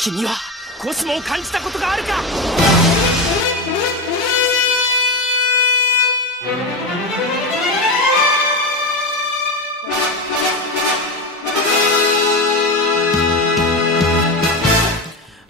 君はコスモを感じたことがあるか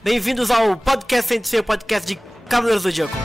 Bem-vindos ao podcast sem ser o podcast de Cavaleiros do Zodíaco.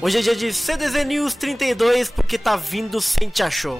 Hoje é dia de CDZ News 32 porque tá vindo sem te achou.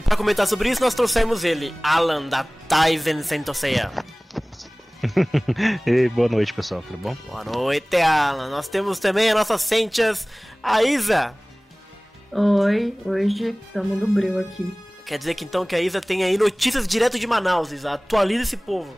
E para comentar sobre isso nós trouxemos ele, Alan da Tyson Sentoseia. e boa noite pessoal, tudo bom? Boa noite, Alan. Nós temos também a nossa Sentias, a Isa. Oi, hoje estamos no breu aqui. Quer dizer que então que a Isa tem aí notícias direto de Manaus, Isa. Atualiza esse povo.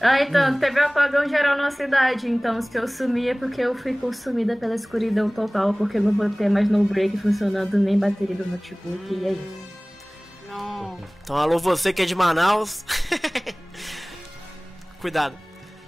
Ah, então, hum. teve um apagão geral na cidade, então se eu sumir é porque eu fui consumida pela escuridão total, porque eu não vou ter mais no break funcionando nem bateria do notebook, hum. e é Então, alô, você que é de Manaus. Cuidado,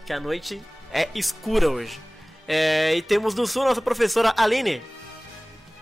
que a noite é escura hoje. É, e temos do sul nossa professora Aline.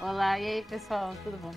Olá, e aí pessoal, tudo bom?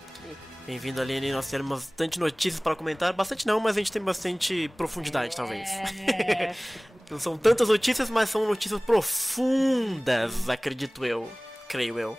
Bem-vindo, Aline. Nós temos bastante notícias para comentar. Bastante não, mas a gente tem bastante profundidade, é... talvez. não são tantas notícias, mas são notícias profundas, acredito eu. Creio eu.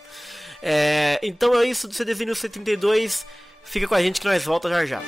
É... Então é isso do CDZ News 72. Fica com a gente que nós volta já já.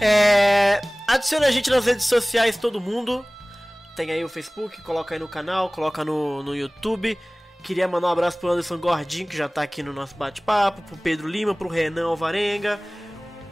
É... Adicione a gente nas redes sociais, todo mundo. Tem aí o Facebook, coloca aí no canal, coloca no, no YouTube. Queria mandar um abraço pro Anderson Gordinho, que já tá aqui no nosso bate-papo, pro Pedro Lima, pro Renan Alvarenga,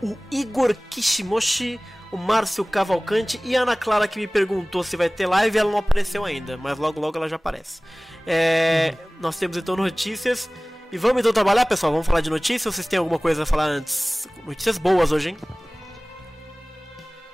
o Igor Kishimoshi, o Márcio Cavalcante e a Ana Clara que me perguntou se vai ter live, ela não apareceu ainda, mas logo logo ela já aparece. É, uhum. Nós temos então notícias. E vamos então trabalhar, pessoal? Vamos falar de notícias? Vocês têm alguma coisa a falar antes? Notícias boas hoje, hein?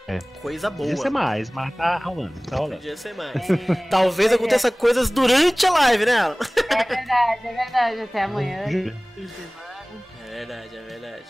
É. Coisa boa. Podia ser mais, mas tá rolando, tá rolando. Podia ser mais. É, Talvez aconteça coisas durante a live, né? É verdade, é verdade. Até amanhã. É verdade, é verdade.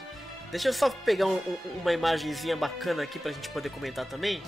Deixa eu só pegar um, um, uma imagenzinha bacana aqui pra gente poder comentar também.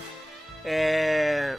É.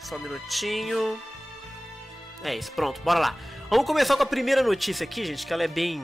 Só um minutinho. É isso, pronto, bora lá. Vamos começar com a primeira notícia aqui, gente, que ela é bem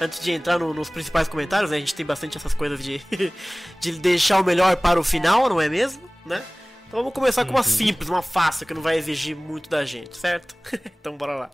antes de entrar no, nos principais comentários, né, a gente tem bastante essas coisas de, de deixar o melhor para o final, não é mesmo? Né? Então vamos começar com uma uhum. simples, uma fácil, que não vai exigir muito da gente, certo? então bora lá.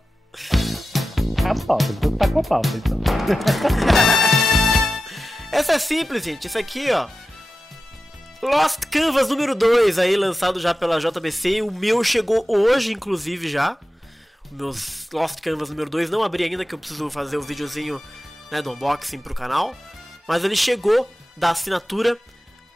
A pauta, tá com a pauta então. Essa é simples, gente. Isso aqui, ó. Lost Canvas número 2, aí lançado já pela JBC. O meu chegou hoje, inclusive, já. O meu Lost Canvas número 2 não abri ainda, que eu preciso fazer o videozinho né, do unboxing pro canal. Mas ele chegou da assinatura.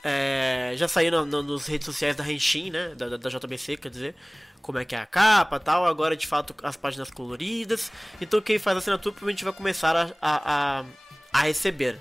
É, já saiu no, nos redes sociais da Henshin, né? Da, da, JBC, quer dizer, como é que é a capa tal. Agora de fato as páginas coloridas. Então quem faz a assinatura provavelmente vai começar a, a, a, a receber.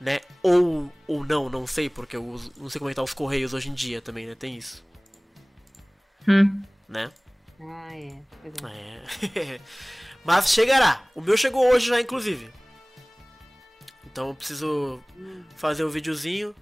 Né? Ou, ou não, não sei, porque eu uso, não sei como é que tá os correios hoje em dia também, né? Tem isso. Hum. Né? Ah, é. é. Mas chegará. O meu chegou hoje já, inclusive. Então eu preciso fazer um videozinho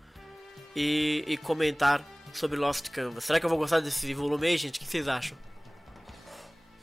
e, e comentar sobre Lost Canvas. Será que eu vou gostar desse volume aí, gente? O que vocês acham?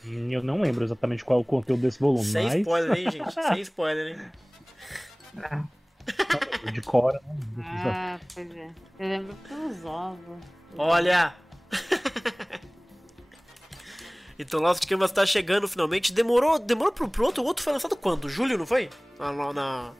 Hum, eu não lembro exatamente qual é o conteúdo desse volume, Sem mas... spoiler, hein, gente? Sem spoiler, hein? De Cora, né? Ah, pois é. Eu lembro pelos ovos. Olha! então Lost Canvas tá chegando finalmente. Demorou, demorou pro, pro outro. O outro foi lançado quando? Julho, não foi? Na, na,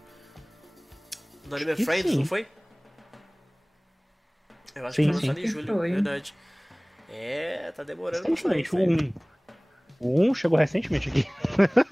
no Anime Friends, sim. não foi? Eu acho sim, que foi lançado em julho, foi. verdade. É, tá demorando bastante. O 1. O 1 chegou recentemente aqui.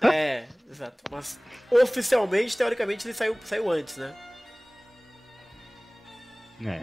é, exato. Mas oficialmente, teoricamente, ele saiu, saiu antes, né? É.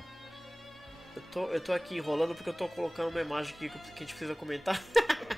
Eu tô, eu tô aqui enrolando porque eu tô colocando uma imagem aqui que a gente precisa comentar.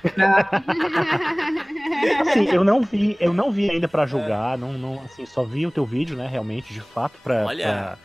assim, eu não vi, eu não vi ainda para julgar, é. não, não, assim, só vi o teu vídeo, né, realmente, de fato, pra, Olha. Pra...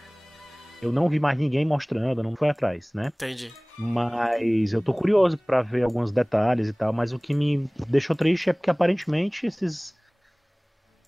Eu não vi mais ninguém mostrando, não foi atrás, né? Entendi. Mas eu tô curioso para ver alguns detalhes e tal, mas o que me deixou triste é porque aparentemente esses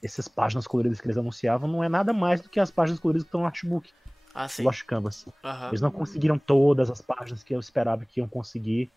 essas páginas coloridas que eles anunciavam não é nada mais do que as páginas coloridas que estão no artbook. Ah, sim. Lost Canvas. Uhum. Eles não conseguiram todas as páginas que eu esperava que iam conseguir.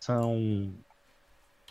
São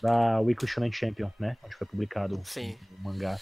da Weekly Shonen Champion, né? Onde foi publicado Sim. o mangá.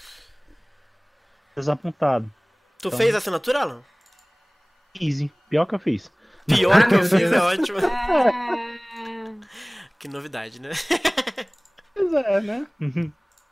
Desapontado. Tu Então- fez a assinatura, Alan? Easy. Pior que eu fiz. Pior que eu fiz, é ótimo. Ah, Que novidade, né? Pois é, né?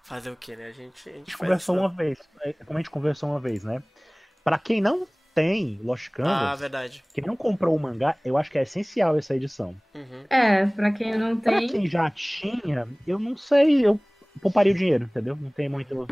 Fazer o que, né? A gente, a A gente gente faz conversou isso. uma vez. é, Como a gente conversou uma vez, né? Pra quem não tem Lost Ah, Canvas, verdade. quem não comprou o mangá, eu acho que é essencial essa edição. Uhum. É, pra quem não Pra tem. quem já tinha, eu não sei, eu pouparia o dinheiro, entendeu? Não tem muito.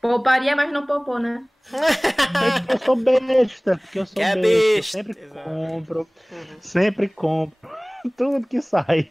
Pouparia, mas não poupou, né? Porque eu sou besta, porque eu sou Que é besta. Eu besta, sempre exato. compro, Uhum. sempre compro. Tudo que sai.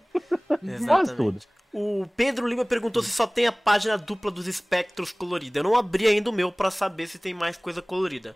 Quase tudo. O Pedro Lima perguntou se só tem a página dupla dos espectros colorida. Eu não abri ainda o meu pra saber se tem mais coisa colorida.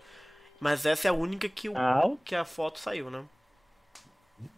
Mas essa é a única que, o- Ah, que a foto saiu, né?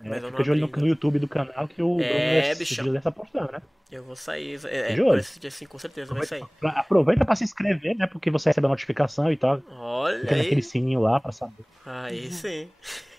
é, Mas fica de olho no, no YouTube do canal que o É, Bruno tá postando, né? Eu vou sair. É, é De olho. esse dia sim, com certeza vai sair. Aproveita pra se inscrever, né? Porque você recebe a notificação e tal. Olha Fica naquele aí. sininho lá pra saber. Aí sim.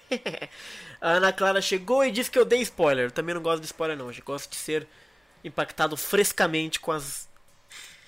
a Ana Clara chegou e disse que eu dei spoiler. Eu também não gosto de spoiler, não. Eu gosto de ser impactado frescamente com as,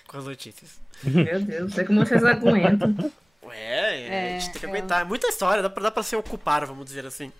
com as notícias. Meu Deus, não sei como vocês aguentam. Ué, a É, gente tem que eu- aguentar. É muita história, dá pra, dá pra se ocupar, vamos dizer assim.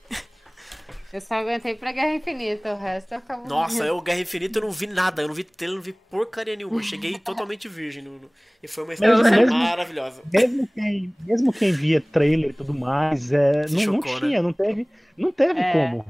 eu só aguentei pra Guerra Infinita, o resto eu acabo. Nossa, eu, Guerra Infinita, eu não vi nada. Eu não vi trailer, não vi porcaria nenhuma. Eu cheguei totalmente virgem. No, no- e foi uma experiência mesmo- maravilhosa. Mesmo quem, mesmo quem via trailer e tudo mais, é, não, não chocou, né? tinha, não teve, não teve É. como.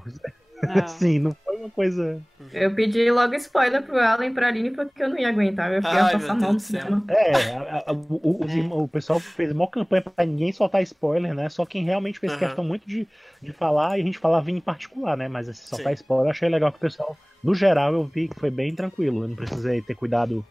Não. Sim, não foi uma coisa. Eu pedi logo spoiler pro Alan e pra Aline porque eu não ia aguentar. Eu ia passar mal no do céu. cinema. É, a- a- o, os o pessoal fez uma campanha pra ninguém soltar spoiler, né? Só quem realmente fez Aham. questão muito de, de falar, e a gente falava em particular, né? Mas esse soltar Sim. spoiler eu achei legal que o pessoal, no geral, eu vi que foi bem tranquilo. Eu não precisei ter cuidado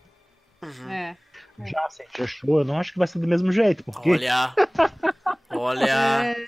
Uhum. É. já, sem show. Eu não acho que vai ser do mesmo jeito, porque. Olha. Olha. É,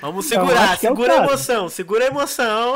Vamos segurar, é segura a caso. emoção, segura a emoção.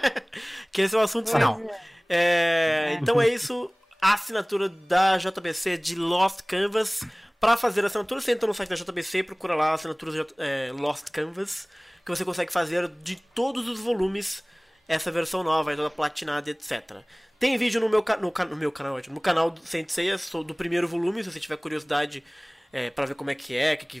que esse é o assunto final. é. É, então é isso. A assinatura da JBC de Lost Canvas. Pra fazer a assinatura, você entra no site da JBC e procura lá assinaturas J- é, Lost Canvas. Que você consegue fazer de todos os volumes essa versão nova, toda platinada, etc. Tem vídeo no meu, no, no meu canal, no canal do Sensei, sou do primeiro volume, se você tiver curiosidade é, para ver como é que é, o que, que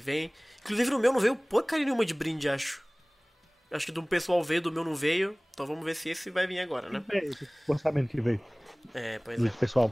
vem. Inclusive no meu não veio porcaria nenhuma de brinde, acho. Acho que do pessoal veio, do meu não veio. Então vamos ver se esse vai vir agora, né? O orçamento que veio É, pois é. pessoal.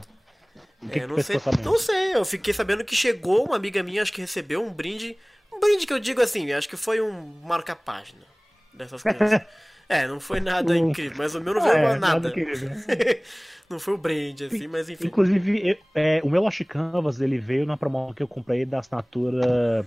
O que, É, que não sei, não sei, eu fiquei sabendo que chegou uma amiga minha, acho que recebeu um brinde. Um brinde que eu digo assim, acho que foi um marca-página dessas coisas. é, não foi nada Um- incrível, mas o meu não veio É, nada. incrível. não foi o brinde, assim, mas enfim. Inclusive, eu- é, o meu Lost Canvas ele veio na promoção que eu comprei da assinatura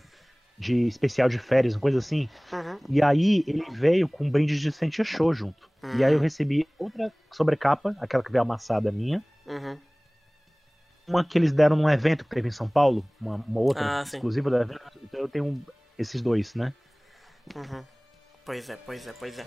de especial de férias, uma coisa assim. Uhum. E aí ele veio com um brinde de Sentia Show junto. E aí eu recebi outra sobrecapa, aquela que veio amassada minha. Uhum. Uma que eles deram num evento que teve em São Paulo, uma, uma outra Ah, sim. exclusiva do evento. Então eu tenho esses dois, né? Uhum. Pois é, pois é, pois é.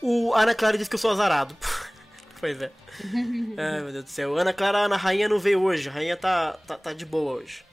O Ana Clara disse que eu sou azarado. pois é. Ai, meu Deus do céu. Ana Clara, Ana Rainha não veio hoje. A Rainha tá, tá, tá de boa hoje.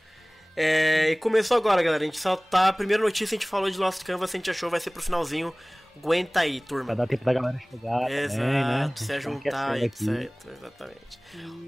É, e começou agora, galera. A gente só tá. A primeira notícia a gente falou de Lost Canvas, a gente achou vai ser pro finalzinho. Aguenta aí, turma. Pra dar tempo da galera chegar. Exato, também, né? se tá juntar, etc. Exatamente.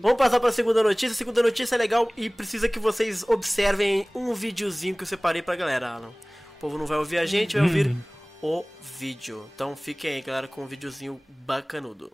Vamos passar para a segunda notícia. A segunda notícia é legal e precisa que vocês observem um videozinho que eu separei pra galera, Alan. O povo não vai ouvir a gente, vai ouvir Hum. o vídeo. Então fiquem aí, galera, com um videozinho bacanudo.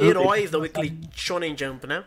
Heróis da Weekly Shonen Jump, né?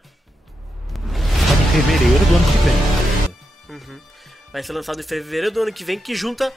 em fevereiro do ano que vem. Uhum. Vai ser lançado em fevereiro do ano que vem, que junta,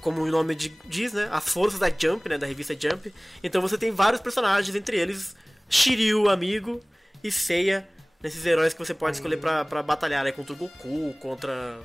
como o nome de- diz, né? As forças da Jump, né? Da revista Jump. Então você tem vários personagens, entre eles Shiryu, amigo, e Seiya, nesses heróis que você pode escolher pra, pra batalhar, né? Contra o Goku, contra.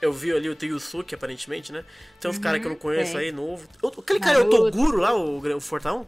Eu vi ali o Teyusuke, aparentemente, né? Tem uns caras que eu não conheço tem. aí, novo. Aquele cara é o. Toguro lá, o, o Fortão?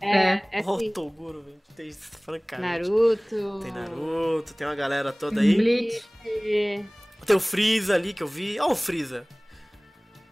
É, é Ó, assim. o Toguro, velho. Tem francamente. Naruto. Tem Naruto, tem uma galera toda aí. Bleach. Tem o Freeza ali que eu vi. Ó, o Freeza.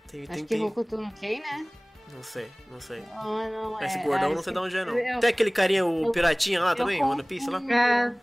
Tem, tem, Acho que tem- Hokuto no Ken, né? Não sei, não sei. Não, não é. Esse gordão Ah, não sei de onde é, não. eu- Tem aquele carinha, o eu- Piratinha lá eu também, o One Piece lá? É,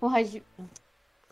Porra de...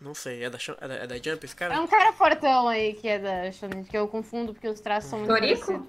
Não sei, é da, é da, é da Jump esse É cara? um cara fortão aí que é da Shonen, que eu confundo porque os traços são muito parecidos.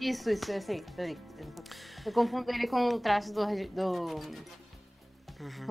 Isso, isso, eu sei, Toriko. Eu confundo ele com o traço do, do Uhum.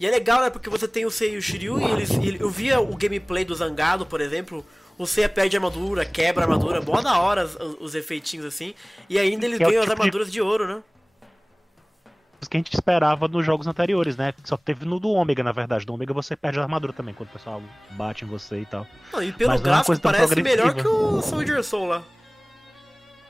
E é legal, né, porque você tem o Sei e o Shiryu e eles, e ele- eu via o gameplay do Zangado, por exemplo, o Seiya perde a armadura, quebra a armadura, mó da hora os, os efeitinhos assim, e ainda eles é ganham as tipo de- armaduras de ouro, né? Isso que a gente esperava nos jogos anteriores, né? Só teve no do Ômega, na verdade. Do Ômega você perde a armadura também, quando o pessoal bate em você e tal. Não, e pelo Mas é gráfico coisa tão parece melhor que o Soldier Soul lá.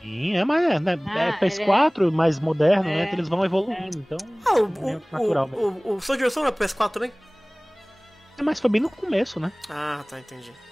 Sim, é, mas é, né? Ah, é PS4, mais moderno, né? É. Que eles vão evoluindo, então. Ah, o, É o, natural o, o, o Soldier Soul não é PS4 também? Mas foi bem no começo, né? Ah, tá, entendi.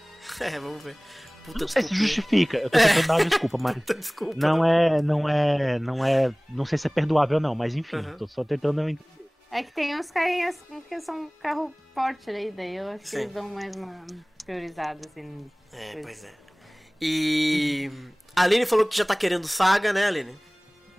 É, vamos ver. Puta, Não sei se justifica. Eu tô tentando dar uma desculpa, mas. Puta, desculpa. Não é, não é, não é, não sei se é perdoável não, mas enfim, Uhum. tô só tentando É que tem uns carinhas que são carro forte aí, daí eu acho que Sim. eles dão mais uma priorizada, assim. É, pois é. E a Aline falou que já tá querendo saga, né, Aline?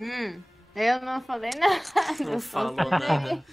Hum, eu não falei nada. Não falou nada.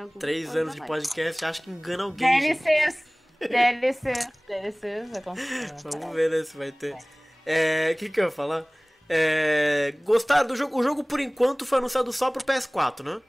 Alguma Três anos de podcast, acho que engana alguém. DLCs. DLCs. DLCs, vai continuar. Vamos ver né, se vai ter. É, o que que eu ia falar? É, gostaram do jogo? O jogo, por enquanto, foi anunciado só pro PS4, né?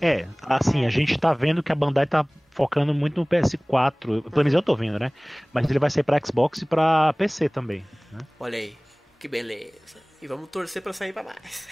É, assim, a gente tá vendo que a Bandai tá focando muito no PS4, pelo menos eu tô vendo, né? Mas ele vai ser pra Xbox e pra PC também, né? Olha aí, que beleza. E vamos torcer pra sair pra mais.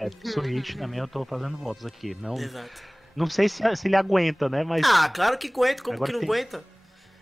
É, Switch também eu tô fazendo votos aqui. Não, Exato. não sei se, se ele aguenta, né? Mas Ah, claro que aguenta, como Agora que não tem- aguenta?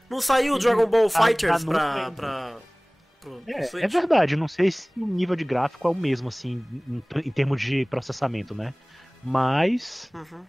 Não saiu o Dragon Ball Tá- Fighters tá pra, pra, pro, pro é, é verdade, não sei se o nível de gráfico é o mesmo, assim, em, em termos de processamento, né? Mas. Uhum.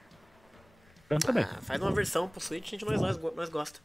Também. Ah, faz uma versão pro Switch, a gente nós, nós, nós gosta.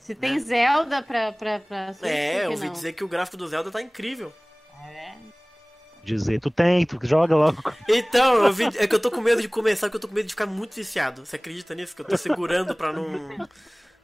Se tem Zelda pra, pra, pra Switch, É, eu ouvi não? dizer que o gráfico do Zelda tá incrível. É. Dizer, tu tem, tu joga logo. Então, eu vi, é que eu tô com medo de começar, porque eu tô com medo de ficar muito viciado. Você acredita nisso? Que eu tô segurando pra não,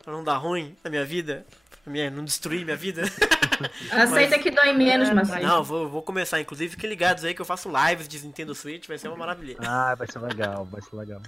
pra não dar ruim na minha vida? Minha, não destruir minha vida? aceita que dói menos, mas Não, vou, vou começar. Inclusive, fiquem ligados aí que eu faço lives de Nintendo Switch, vai ser uma maravilha. Ah, vai ser legal, vai ser legal.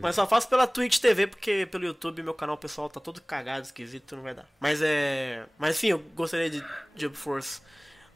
Mas só faço pela Twitch TV, porque pelo YouTube meu canal pessoal tá todo cagado, esquisito, não vai dar. Mas é. Mas sim, eu gostaria de Jump Force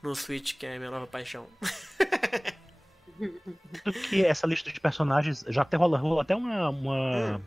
no Switch, que é a minha nova paixão. que essa lista de personagens já até rola, rolou até uma, uma, Hum.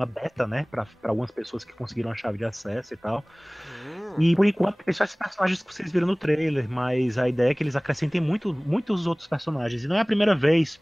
Uma beta, né? Pra, pra algumas pessoas que conseguiram a chave de acesso e tal. Hum, E por enquanto tem só esses personagens que vocês viram no trailer, mas a ideia é que eles acrescentem muito, muitos outros personagens. E não é a primeira vez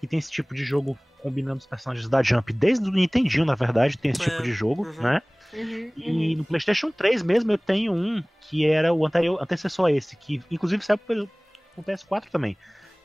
que tem esse tipo de jogo combinando os personagens da Jump. Desde o Nintendinho, na verdade, tem esse É, tipo de jogo, uhum. né? Uhum, E no PlayStation 3 mesmo eu tenho um que era o anterior, antecessor a esse, que inclusive saiu pelo, pro PS4 também,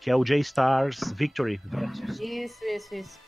que é o J-Stars Victory Versus. Isso, isso, isso.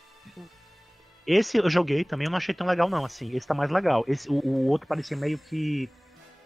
Esse eu joguei também, eu não achei tão legal não, assim, esse tá mais legal. Esse, o, o outro parecia meio que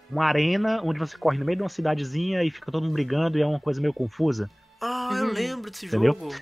uma arena onde você corre no meio de uma cidadezinha e fica todo mundo brigando e é uma coisa meio confusa. Ah, eu Uhum. lembro desse Entendeu? jogo.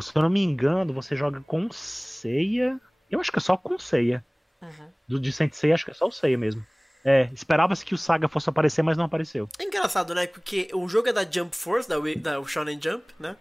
Se eu não me engano, você joga com Seiya. Eu acho que é só com Seiya. Uhum. Do de Sensei, acho que é só o Seiya mesmo. É, esperava-se que o Saga fosse aparecer, mas não apareceu. É engraçado, né? Porque o jogo é da Jump Force, da, Wi- da Shonen Jump, né?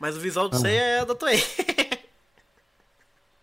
Mas o visual do Aham. Seiya é da Toei.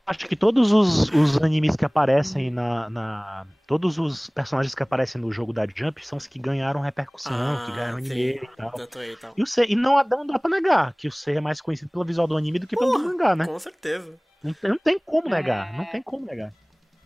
Acho que todos os, os animes que aparecem na, na- Todos os personagens que aparecem no jogo da Jump são os que ganharam repercussão, que ganharam Ah, sim. anime e tal. Toei e tal. E, o Sei- e não, não dá pra negar que o Sei é mais conhecido pelo visual do anime do que pelo do mangá, né? Com certeza. Não, tem- não tem como É. negar, não tem como negar.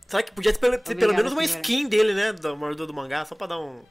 Será que podia ter pelo, ter pelo menos uma skin dele, né? Do mordor do mangá, só pra dar um.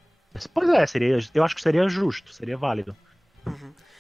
Pois é, seria, eu acho que seria justo, seria válido.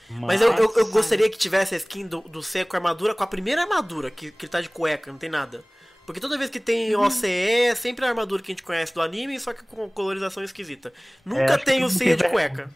Mas eu, eu, eu gostaria que tivesse a skin do, do Seiya com a armadura, com a primeira armadura, que, que ele tá de cueca, não tem nada. Porque toda vez que tem Uhum. OCE, é sempre a armadura que a gente conhece do anime, só que com colorização esquisita. Nunca É, tem o Seiya de cueca.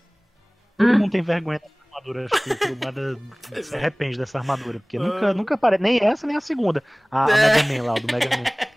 Todo mundo tem vergonha dessa armadura, acho que o Pois se é. arrepende dessa armadura, porque Ah. nunca, nunca aparece, nem essa nem a segunda. A, a É. Mega Man lá, o do Mega Man.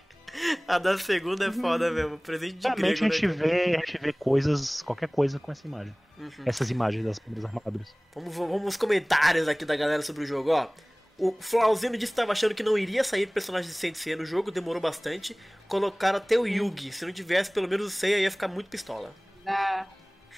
A da segunda é foda mesmo. Presente de Realmente grego, a gente né? vê, a gente vê coisas, qualquer coisa com essa imagem. Uhum. Essas imagens das primeiras armaduras. Vamos, vamos aos comentários aqui da galera sobre o jogo, ó. O Flauzino disse que estava achando que não iria sair personagem de Sensei no jogo, demorou bastante. Colocaram até o Yugi. Se não tivesse pelo menos o Seiya, ia ficar muito pistola. Da...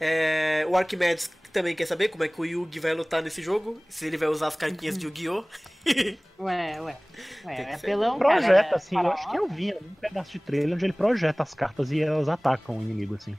É, o Arquimedes também quer saber como é que o Yugi vai lutar nesse jogo. Se ele vai usar as cartinhas de Yu-Gi-Oh! Ué, ué. Ué, é ser. pelão, cara. Projeta, é assim, eu faraó. acho que eu vi um pedaço de trailer onde ele projeta as cartas e elas atacam o inimigo, assim.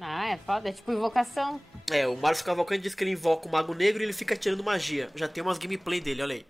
Ah, é foda. É tipo invocação. É, o Márcio Cavalcante disse que ele invoca o Mago Negro e ele fica tirando magia. Já tem umas gameplay dele, olha aí.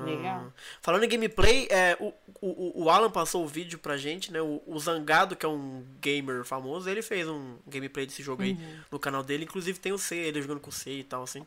Ah. Legal. Falando em gameplay, é, o, o, o Alan passou o vídeo pra gente, né? O, o Zangado, que é um gamer famoso, ele fez um gameplay desse jogo aí Uhum. no canal dele. Inclusive tem o C, ele jogando com o C e tal, assim.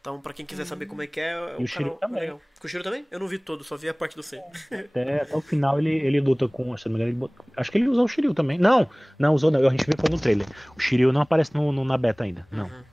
Então, pra quem quiser saber como é que é, E o o canal também. é legal. Com o Shiryu também? Eu não vi todo, só vi a parte do C. Até, até o final ele, ele luta com. Se não me engano, ele acho que ele usou o Shiryu também. Não, não usou não. A gente viu foi no trailer. O Shiryu não aparece no, no- na beta ainda. Não. Boa.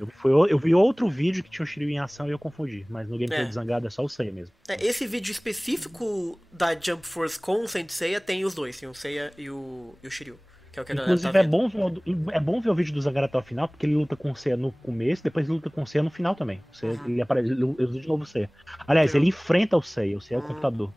Eu, foi, eu vi outro vídeo que tinha o Shiryu em ação e eu confundi. Mas no gameplay É. de Zangado é só o Seiya mesmo. É, esse vídeo específico da Jump Force com o Senseiya tem os dois, tem o Seiya e o, e o Shiryu. Que é o que Inclusive tá é, bom ver, o- é bom ver o vídeo do Zangado até o final, porque ele luta com o Seiya no começo, depois ele luta com o Seiya no final também. Seiya, Uhum. Ele aparece, ele usa de novo o Seiya. Aliás, Legal. ele enfrenta o Seiya, o Seiya é o Uhum. computador.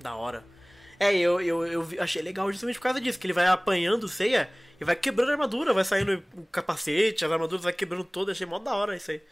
Da hora. É, eu, eu, eu achei legal justamente por causa disso, que ele vai apanhando o Seiya e vai quebrando a armadura, vai saindo o capacete, as armaduras vai quebrando todas, achei mó da hora isso aí.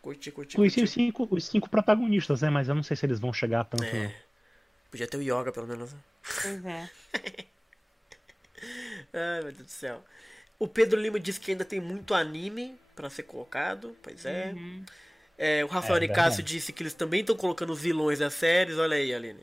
Curti, curti, Conheci curti. os cinco, os cinco protagonistas, né? Mas eu não sei se eles vão chegar tanto. não. É. Podia ter o Yoga, pelo menos. né? Pois é. Ai, meu Deus do céu. O Pedro Lima disse que ainda tem muito anime pra ser colocado, pois é. Uhum. É, o Rafael É, Nicásio disse que eles também estão colocando os vilões das séries, olha aí, Aline.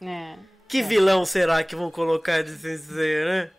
É. Que vilão será que vão colocar de Sensei, né?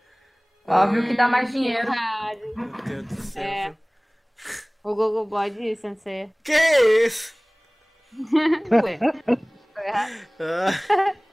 Óbvio que dá mais dinheiro. Verdade. Meu Deus do céu. É. O Google Bode Sensei. Que isso? Ué. Ah.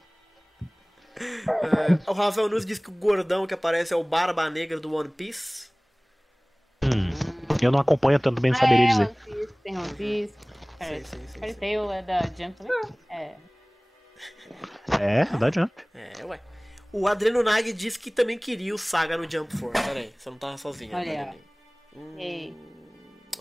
É, o Rafael Nunes disse que o gordão que aparece é o Barba Negra do One Piece. Hum, eu não acompanho tanto bem, não saberia é, dizer. One Piece, tem One Piece. Sim, sim, sim, Fairy sim. Tail é da Jump também? É. É, da Jump. É, ué. O Adreno Nag disse que também queria o Saga no Jump Force. Pera aí, você não tava sozinho. Olha né? Hum,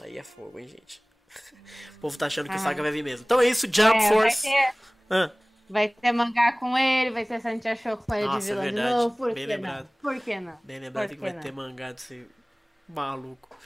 aí é fogo, hein, gente. O povo tá achando que o Ah. Saga vai vir mesmo. Então é isso, Jump É, vai Force. ter, Ah, vai ter mangá com ele, vai ter Santi achou com ele Nossa, de vilão é de verdade. novo. Por Bem que lembrado. não? Por que não? bem lembrado Por que vai não? ter mangá desse maluco.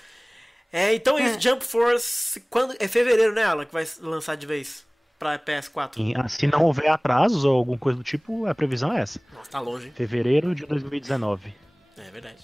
É, então é isso, É. Jump Force. Quando, é fevereiro, né, Alan, que vai lançar de vez pra PS4. E, ah, se não houver atrasos ou alguma coisa do tipo, a previsão é essa. Nossa, tá longe. hein? Fevereiro de 2019. É verdade.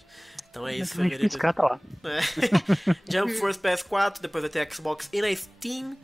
Então é isso, gente fevereiro. piscar, tá lá. É. Jump Force PS4, depois vai ter Xbox e na Steam.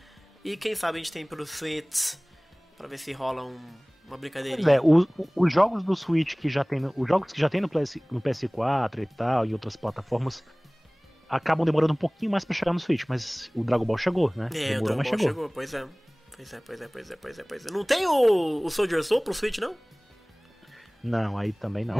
E quem sabe a gente tem pro Switch pra ver se rola um- uma Pois brincadeirinha. é, o- o- os jogos do Switch que já tem, no- os jogos que já tem no, PS, no PS4 e tal, e outras plataformas, acabam demorando um pouquinho mais pra chegar no Switch, mas o Dragon Ball chegou, né? É, o Demorou, Dragon mas Ball chegou. chegou. Pois é. Pois é, pois é, pois é, pois é, pois é. Não tem o, o Soldier Soul pro Switch, não? Não, aí também não.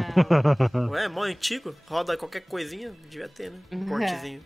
Ué, é mó antigo. Roda qualquer coisinha, devia ter, né? Um Uhum. portezinho.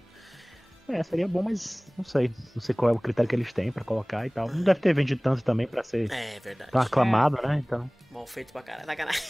É, seria bom, mas não sei. Não sei qual é o critério que eles têm pra colocar e tal. Não deve ter vendido tanto também pra ser É, verdade. tão aclamado, né? Então. Mal feito pra caralho. Sacanagem.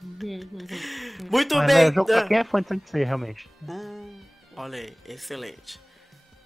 Muito Mas bem. é jogo pra quem é fã de Sensei, realmente. Hum, olha aí, excelente.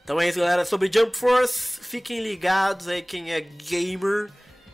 Então é isso, galera. Sobre Jump Force, fiquem ligados aí quem é gamer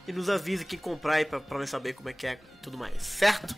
e nos avise quem comprar aí pra, pra nós saber como é que é e tudo mais, certo?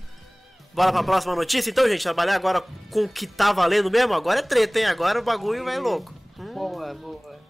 Bora pra próxima notícia então, gente? Trabalhar agora com o que tá valendo mesmo? Agora é treta, hein? Agora o bagulho vai louco. Boa, boa.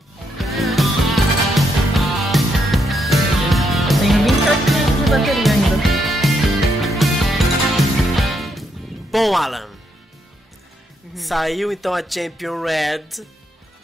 Tenho 28 minutos de bateria ainda. Bom, Alan. Saiu então a Champion Red.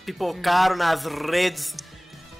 Pipocaram nas redes,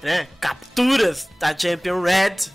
né? Capturas da Champion Red.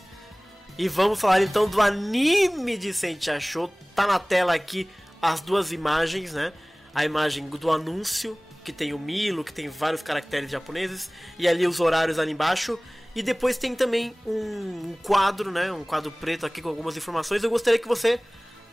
E vamos falar então do anime de Sentia Show. Tá na tela aqui as duas imagens, né? A imagem do anúncio, que tem o Milo, que tem vários caracteres japoneses, e ali os horários ali embaixo. E depois tem também um quadro, né? Um quadro preto aqui com algumas informações. Eu gostaria que você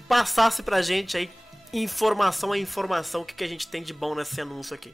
passasse pra gente aí informação a informação o que, que a gente tem de bom nesse anúncio aqui.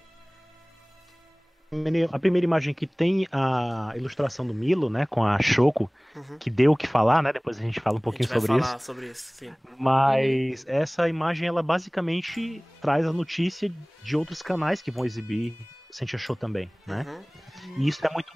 A primeira imagem que tem a ilustração do Milo, né, com a Shoko, Uhum. que deu o que falar, né? Depois a gente fala um A pouquinho gente vai sobre isso. falar sobre isso, sim. Mas essa imagem, ela basicamente traz a notícia de outros canais que vão exibir Sentia Show também, né? Uhum. E isso é muito,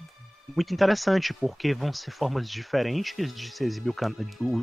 muito interessante, porque vão ser formas diferentes de se exibir o can-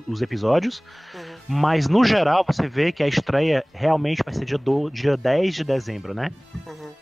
os episódios, Uhum. mas no geral você vê que a estreia realmente vai ser dia, do, dia 10 de dezembro, né? Uhum.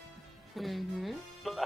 Uhum.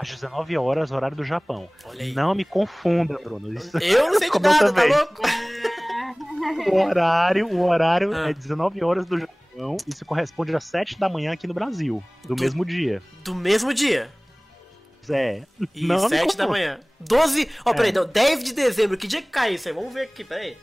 Às 19 horas, horário do Japão. Não me confunda, Bruno. Isso, Eu não sei de nada, tá louco? o horário, o horário Ah. é 19 horas do Japão. Isso corresponde às 7 da manhã aqui no Brasil, do Do- mesmo dia. Do mesmo dia. É. E Não me 7 da confunda. manhã. 12. Ó, É. peraí, não, 10 de dezembro. Que dia que cai isso aí? Vamos ver aqui, peraí.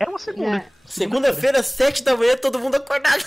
É uma segunda. É. Segunda-feira, 7 da manhã, todo mundo acordado.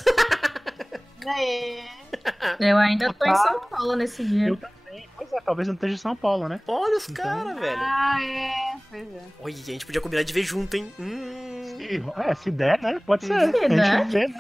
Daí. Eu ainda tô em São Paulo nesse dia. Eu também. Pois é, talvez não esteja em São Paulo, né? Olha os Então- caras, velho. Ah, é. Pois é. Olha, a gente podia combinar de ver junto, hein? Hum. Se- É, se der, né? Pode ser. Se a der. gente vê. né?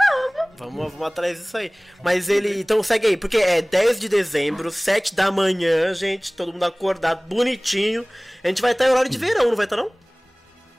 Vamos, vamos atrás disso aí. Mas ele. Então segue aí, porque é 10 de dezembro, 7 da manhã, gente. Todo mundo acordado, bonitinho. A gente vai estar em horário de verão, não vai estar, não?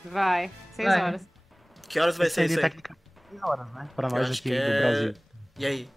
Vai. Seis Vai. horas. Que horas vai ser isso aí? tecnicamente 6 horas, né? Pra Eu nós acho aqui que do é- Brasil. E aí?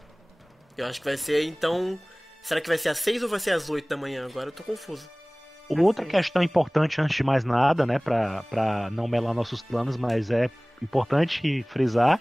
Eu acho que vai ser então. Será que vai ser às 6 ou vai ser às 8 da manhã? Agora eu tô confuso. Outra questão importante, antes de mais nada, né, pra, pra não melar nossos planos, mas é importante frisar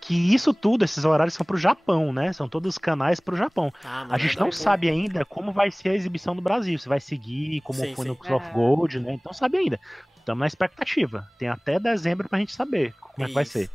que isso tudo, esses horários são pro Japão, né? São todos canais pro Japão. Ah, A gente nada não a sabe ainda como vai ser a exibição do Brasil, se vai seguir como Sim, foi sim. no Cross of É. Gold, né? Então sabe ainda. Estamos na expectativa. Tem até dezembro pra gente saber como é que vai Isso. ser.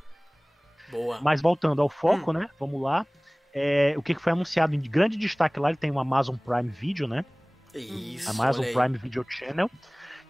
Boa. Mas voltando ao foco, Hum. né? Vamos lá. É, o que foi anunciado em grande destaque lá, ele tem o Amazon Prime Video, né? Isso. Amazon. Prime Video Channel,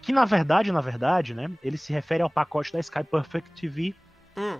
que na verdade, na verdade, né, ele se refere ao pacote da Sky Perfect TV, Hum,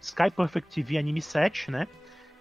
Sky Perfect TV Anime 7, né,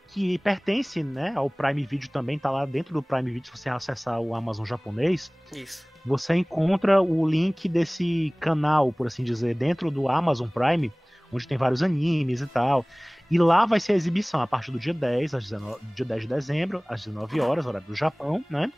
que pertence, né, ao Prime Video também, tá lá dentro do Prime Video, se você acessar o Amazon japonês, isso. você encontra o link desse canal, por assim dizer, dentro do Amazon Prime, onde tem vários animes e tal. E lá vai ser a exibição a partir do dia 10, às 19, dia 10 de dezembro, às 19 horas, horário do Japão, né?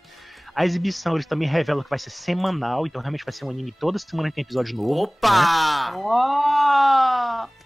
A exibição eles também revelam que vai ser semanal, então realmente vai ser um anime toda semana tem episódio novo. né? Opa! Oh!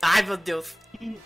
Ai, meu Deus.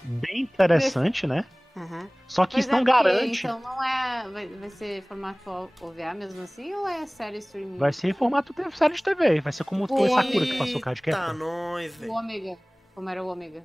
Bem interessante, né? Uhum. Só que Pois isso não é, garante. Então não é. Vai, vai ser formato OVA mesmo assim ou é série streaming? Vai ser em formato de série de TV. Vai ser como foi Oi. Sakura que passou Card Tá, Captor. nós, O. Ômega. Como era o Ômega?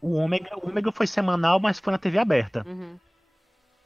O Ômega, o Ômega foi semanal, mas foi na TV aberta. Uhum.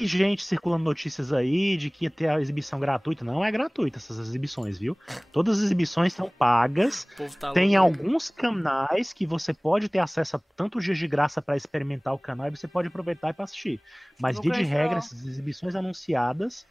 E gente circulando notícias aí de que ia ter a exibição gratuita. Não é gratuita essas exibições, viu? Todas as exibições são pagas. Tá Tem louco. alguns canais que você pode ter acesso a tantos dias de graça para experimentar o canal e você pode aproveitar e pra assistir. Mas, via de regra, essas exibições anunciadas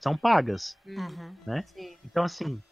são pagas. Uhum. Sim. Então, assim.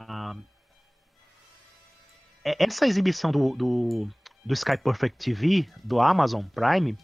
ah, é- essa exibição do, do, do Sky Perfect TV, do Amazon Prime,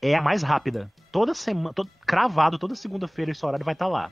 é a mais rápida. Toda semana, todo, cravado, toda segunda-feira esse horário vai estar lá.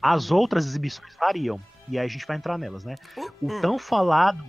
As outras exibições variam. E aí a gente vai entrar nelas, né? O Hum. tão falado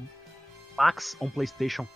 Max on PlayStation,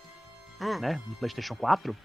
Hum. né? No PlayStation 4,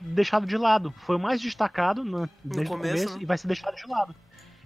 deixado de lado. Foi o mais destacado no, desde o começo, começo né? e vai ser deixado de lado.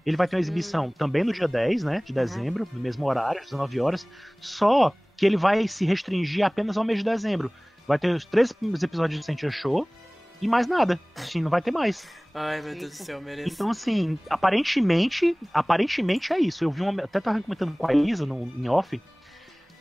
Ele vai ter uma exibição também no dia 10, né? De dezembro, no mesmo horário, às 19 horas. Só que ele vai se restringir apenas ao mês de dezembro. Vai ter os três primeiros episódios de Sentia Show e mais nada. Assim, não vai ter mais. Ai, meu Deus do céu, mereço. Então, assim, aparentemente, aparentemente é isso. Eu vi uma. Até tava comentando com a Isa no, em off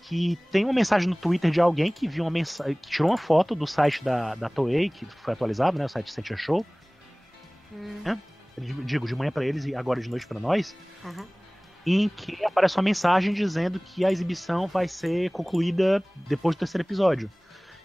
que tem uma mensagem no Twitter de alguém que viu uma mensagem, que tirou uma foto do site da, da Toei, que foi atualizado, né? O site Sentia Show. Hum. Digo, de manhã pra eles e agora de noite pra nós. Aham. Em que aparece uma mensagem dizendo que a exibição vai ser concluída depois do terceiro episódio.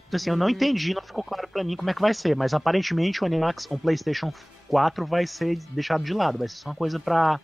Então, assim, eu não Uhum. entendi, não ficou claro pra mim como é que vai ser, mas aparentemente o Animax on PlayStation 4 vai ser deixado de lado, vai ser só uma coisa pra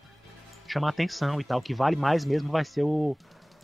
chamar atenção e tal. O que vale mais mesmo vai ser o,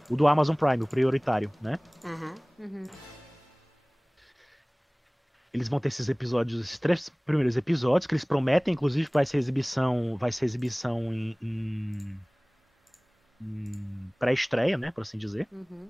o do Amazon Prime, o prioritário, né? Uhum. Uhum. Eles vão ter esses episódios, esses três primeiros episódios, que eles prometem, inclusive, que vai ser exibição, vai ser exibição em, em- em pré-estreia, né, por assim dizer. Uhum.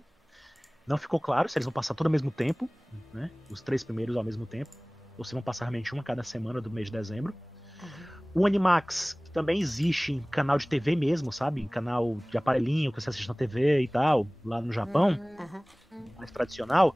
Não ficou claro se eles vão passar tudo ao mesmo tempo, né, os três primeiros ao mesmo tempo, ou se vão passar realmente uma cada semana do mês de dezembro. O Animax que também existe em canal de TV mesmo, sabe? Em canal de aparelhinho que você assiste na TV e tal, lá no Japão Uhum. mais tradicional,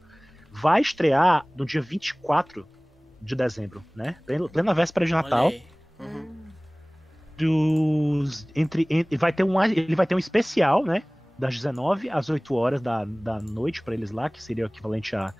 vai estrear no dia 24 de dezembro, né? Plena- véspera de Natal. Uhum. Dos, entre, en- vai ter um, ele vai ter um especial, né? Das 19 às 8 horas da, da noite pra eles lá, que seria o equivalente a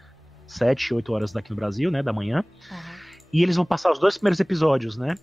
7, 8 horas daqui no Brasil, né? Da manhã. Aham. E eles vão passar os dois primeiros episódios, né?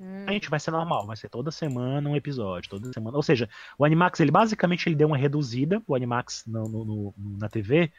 Hum. A gente vai ser normal, vai ser toda semana um episódio, toda semana. Ou seja, o Animax, ele basicamente ele deu uma reduzida, o Animax no, no- no- na TV,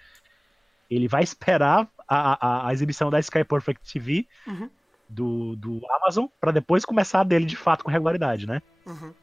ele vai esperar a, a, a exibição da Sky Perfect TV Uhum. do, do Amazon para depois começar a dele de fato com regularidade, né? Uhum.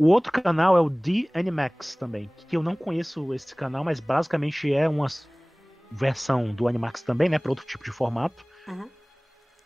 O outro canal é o The Animax também, que eu não conheço esse canal, mas basicamente é uma versão do Animax também, né, para outro tipo de formato. Uhum.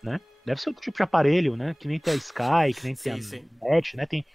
Né? Deve ser outro tipo de aparelho, né? Que nem tem a Sky, que nem tem Sim, a sim. NET, né? Tem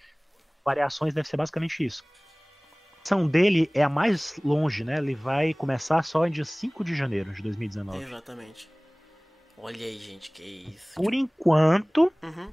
variações, deve ser basicamente isso. A ação dele é a mais longe, né? Ele vai começar só em dia 5 de janeiro de 2019. Exatamente. Olha aí, gente, que isso. Por enquanto, Uhum.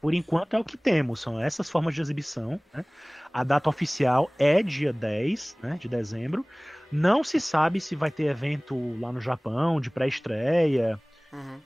Por enquanto é o que temos, são essas formas de exibição. Né? A data oficial é dia 10 né, de dezembro. Não se sabe se vai ter evento lá no Japão de pré-estreia Uhum.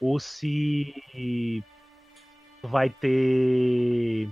ou se vai ter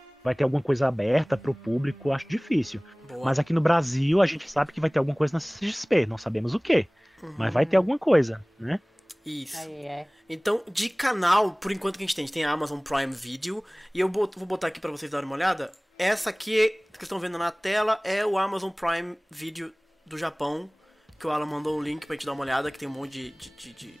vai ter alguma coisa aberta para o público. Acho difícil. Boa. Mas aqui no Brasil a gente sabe que vai ter alguma coisa na CXP, não sabemos o que, Uhum. mas vai ter alguma coisa, né? Isso. Aí, é. Então, de canal, por enquanto que a gente tem, a gente tem a Amazon Prime Video. E eu vou botar aqui pra vocês darem uma olhada. Essa aqui, que vocês estão vendo na tela, é o Amazon Prime Video do Japão. Que o Alan mandou um link pra gente dar uma olhada, que tem um monte de, de, de, de,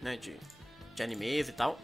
né, de, de animes e tal.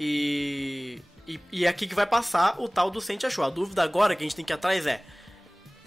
E, e, e é aqui que vai passar o tal do Sente Achou. A dúvida agora que a gente tem que ir atrás é...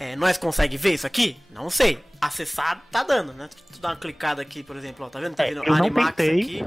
É, nós consegue ver isso aqui? Não sei. Acessar tá dando, né? Tu dá uma clicada aqui, por exemplo, ó, tá vendo? Tá É, vendo eu não tentei, aqui.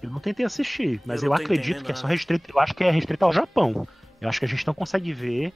Eu não tentei assistir, mas Eu eu, acredito que é só restrito. Eu acho que é restrito ao Japão. Eu acho que a gente não consegue ver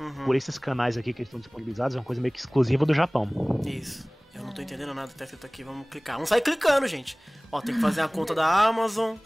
Uhum. por esses canais aqui que estão disponibilizados. É uma coisa meio que exclusiva do Japão. Isso. Eu não tô entendendo nada, tá escrito aqui, vamos clicar. Vamos sair clicando, gente. Ó, tem que fazer a conta da Amazon.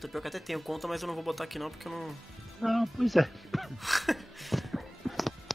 Tô pior que até tenho conta, mas eu não vou botar aqui não, porque eu não. Não, pois é.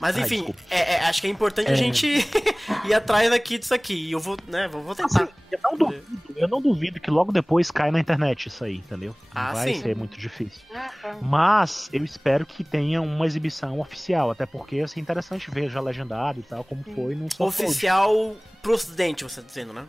Mas Ai, enfim, desculpa. é- é- acho que é importante a É. gente ir atrás aqui disso aqui. E eu vou, né, vou, vou tentar. Assim, eu, não duvido, eu não duvido que logo depois cai na internet isso aí, entendeu? Não Ah, vai sim. ser muito difícil. Ah, tá. Mas eu espero que tenha uma exibição oficial, até porque assim, é interessante ver já legendado e tal, como foi no. Oficial pro ocidente, você tá dizendo, né?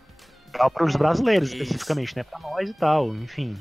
Para os brasileiros, Isso. especificamente, né? Pra nós e tal, enfim.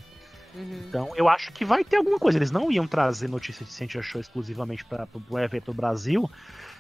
Uhum. Então, eu acho que vai ter alguma coisa. Eles não iam trazer notícia de Sentia Show exclusivamente para o evento do Brasil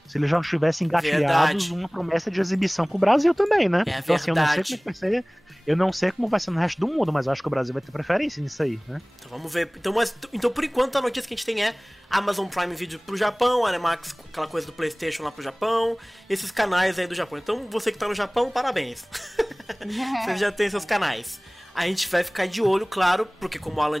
se eles já tivessem engatilhados Verdade. uma promessa de exibição pro Brasil também, né? É então, assim, eu não sei verdade. como é que vai ser. Eu não sei como vai ser no resto do mundo, mas eu acho que o Brasil vai ter preferência nisso aí, né? Então vamos ver. Então, mas, então por enquanto a notícia que a gente tem é Amazon Prime Video pro Japão, Animax, aquela coisa do Playstation lá pro Japão, esses canais aí do Japão. Então você que tá no Japão, parabéns. Vocês já têm seus canais. A gente vai ficar de olho, claro, porque como o Alan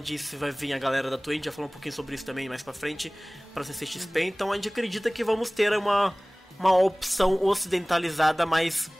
disse, vai vir a galera da Twitch, já falou um pouquinho sobre isso também mais pra frente, pra CCXP, então a gente acredita que vamos ter uma, uma opção ocidentalizada mais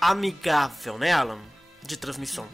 amigável, né, Alan? De transmissão.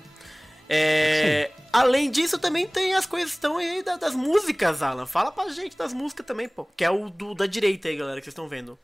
É, além disso, também tem as coisas estão aí da- das músicas, Alan. Fala pra gente das músicas também, pô. Que é o do, da direita aí, galera, que vocês estão vendo.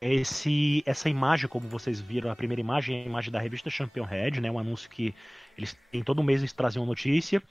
Esse, essa imagem, como vocês viram, a primeira imagem é a imagem da revista Champion Head, né? Um anúncio que eles em todo mês eles traziam notícia.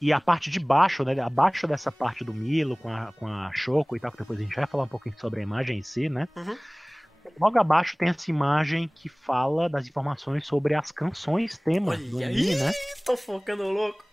E a parte de baixo, né? Abaixo dessa parte do Milo, com a, com a Choco e tal, que depois a gente vai falar um pouquinho sobre a imagem em si, né? Uhum. Logo abaixo tem essa imagem que fala das informações sobre as canções tema do Olha anime, aí, né? tô focando louco.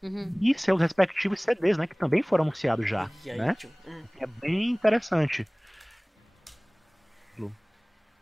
Uhum. E seus respectivos CDs, né? Que também foram anunciados já, aí, né? tio? Hum. É bem interessante.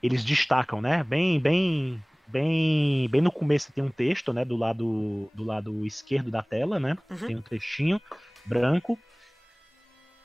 Eles destacam, né? Bem, bem, bem, bem no começo tem um texto, né? Do lado, do lado esquerdo da tela, né? Uhum. Tem um trechinho branco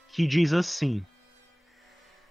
que diz assim: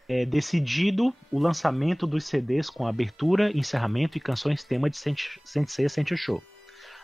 é decidido o lançamento dos CDs com abertura, encerramento e canções tema de Sensei Sensei Show.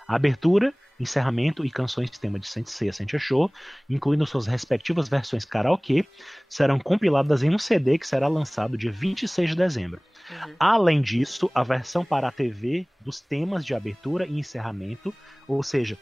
A abertura, encerramento e canções tema de Sensei Sensei Show, incluindo suas respectivas versões karaokê, serão compiladas em um CD que será lançado dia 26 de dezembro. Uhum. Além disso, a versão para a TV dos temas de abertura e encerramento, ou seja,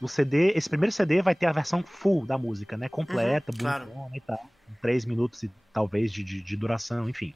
o CD, esse primeiro CD vai ter a versão full da música, né? Completa, Uhum, claro. bonitona e tal. Três minutos e talvez de, de, de duração, enfim.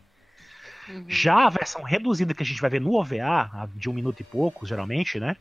Uhum. Já a versão reduzida que a gente vai ver no OVA, de um minuto e pouco, geralmente, né?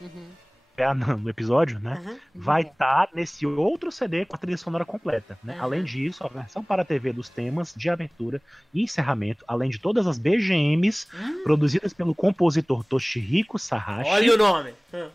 Uhum. Não, no episódio, né? Uhum. vai estar nesse outro CD com a trilha sonora completa. Né? Uhum. Além disso, a versão para a TV dos temas de abertura e encerramento, além de todas as BGMs Hum. produzidas pelo compositor Toshihiko Sahashi, Olha o nome. Hum.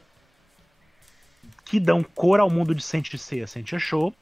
que dão cor ao mundo de Sensei Sensei Show,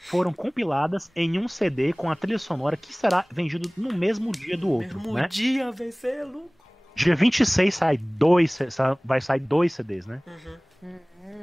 foram compiladas em um CD com a trilha sonora que será vendido no mesmo dia do outro. Mesmo Né? dia louco. Dia 26 sai dois, vai sair dois CDs, né? Uhum.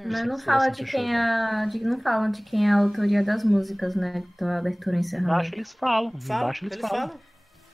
Mas não fala de quem é. a- de- não fala de quem é a autoria das músicas, né? Então a abertura e Embaixo encerramento. eles falam, Fala, embaixo eles, eles falam. falam.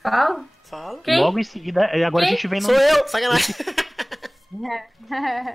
Fala? Fala. Quem? Logo em seguida, e agora Quem? a gente vem no, Sou eu, sacanagem.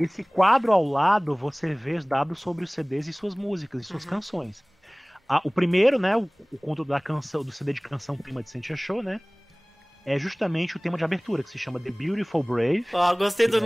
Esse quadro ao lado, você vê os dados sobre os CDs e suas músicas e suas Uhum. canções. Ah, o primeiro, né, o, o conto da canção, do CD de canção tema de Sentia Show, né, é justamente o tema de abertura, que se chama The Beautiful Brave. Ó, gostei do É.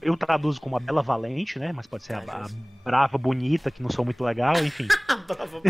Eu traduzo como a Bela Valente, né, mas pode ser a, Ah, a. Brava Bonita, que não sou muito legal, enfim. Bravo.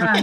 Ah,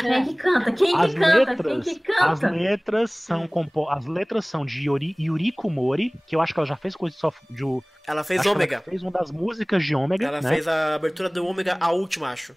quem que canta? Quem As que canta? letras, Quem que as canta? letras são compo as letras são de Yuri, Yuriko Mori, que eu acho que ela já fez coisa de, soft- de Ela fez acho que ela ômega. fez uma das músicas de Ômega, Ela né? fez a abertura do ômega, a última, acho.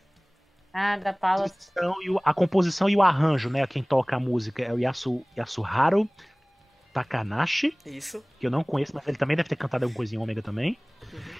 Ah, da Paula. e a composição e o arranjo, né? Quem toca a música é o Yasu, Yasuharu Takanashi, Isso. que eu não conheço, mas ele também deve ter cantado alguma coisa em Ômega também.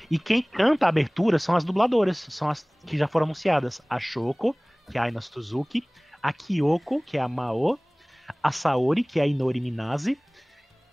E quem canta a abertura são as dubladoras, são as que já foram anunciadas. A Shoko, que é a Aina Suzuki, a Kyoko, que é a Mao, a Saori, que é a Inori Minase,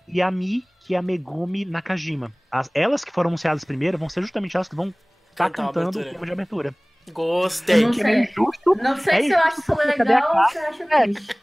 e a Mi, que é a Megumi Nakajima. As, elas que foram anunciadas primeiro vão ser justamente elas que vão estar a cantando o tema de abertura. Gostei. Não Que é meio sei. justo, Não sei É se eu acho legal ou se eu acho triste.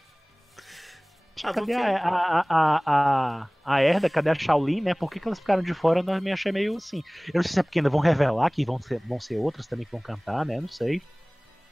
Ah, Cadê a, a, a, a, a Erda? Cadê a Shaolin, né? Por que, que elas ficaram de fora? Eu me achei meio assim. Eu não sei se é porque ainda vão revelar que vão ser, vão ser outras também que vão cantar, né? Não sei.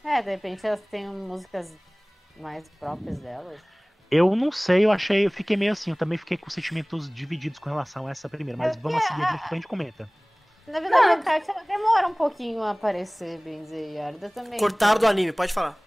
É, de repente elas têm músicas mais próprias delas. Eu não sei, eu achei. Eu fiquei meio assim. Eu também fiquei com sentimentos divididos com relação a essa primeira. Mas É vamos que seguir a- a gente comenta. Na verdade, a Kátia ela demora um pouquinho a aparecer, bem dizer, e a Arda também. Cortaram do anime, pode falar.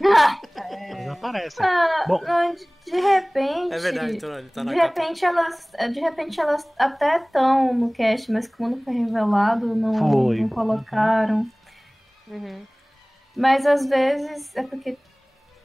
Eles aparecem. Ah, Bom. não, de, repente. É verdade, então ele tá na de capa. repente elas. De repente elas até estão no cast, mas como não foi revelado, não, Foi. não colocaram. Uhum. Mas às vezes é porque.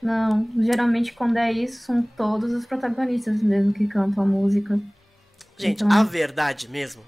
Não, geralmente quando é isso, são todos os protagonistas mesmo que cantam a música. Gente, Então- a verdade mesmo.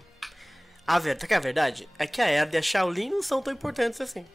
A verdade, que é a verdade? É que a Erda e a Shaolin não são tão importantes assim.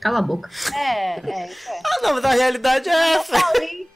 Cala a boca. É, é, isso é. Ah, não, mas a realidade é essa. Shaolin,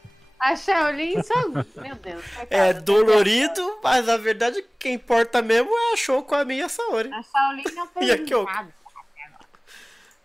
a Shaolin só. Meu Deus. É dolorido, mas a verdade que importa mesmo é a Shoko, a minha a Saori. A Shaolin não fez E a nada.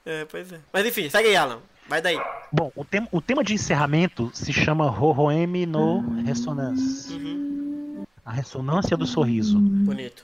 É, pois é. Mas enfim, segue aí, Alan. Vai daí. Bom, o tema, o tema de encerramento se chama Hohoemi no Resonance. Uhum, A ressonância do sorriso. bonito.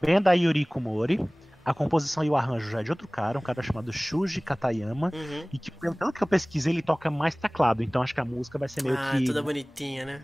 Bem da Yuriko Mori. A composição e o arranjo já é de outro cara, um cara chamado Shuji Katayama. Uhum. E que, pelo pelo que eu pesquisei, ele toca mais teclado. Então acho que a música vai ser meio Ah, que. toda bonitinha, né?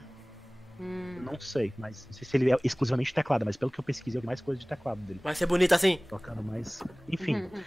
Hum, Não sei, mas não sei se ele é exclusivamente teclado, mas pelo que eu pesquisei, eu vi mais coisa de teclado dele. Vai ser bonita assim? Tocando mais. Enfim. uhum, uhum.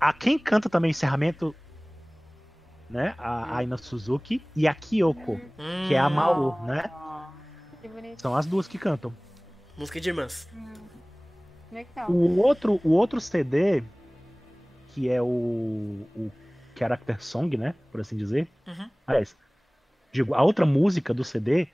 A quem canta também o encerramento. né? A Aina Suzuki e a Kyoko, que é a Hum, Maô, né? Que bonito. São as duas que cantam. Música de irmãs. Legal. O outro, o outro CD, que é o, o Character Song, né? Por assim dizer. Uhum. Aliás, digo, a outra música do CD,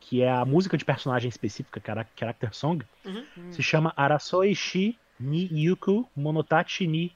que é a música de personagem específica, chara- Character Song, Uhum. se chama Arasoishi ni Yuku Monotachi ni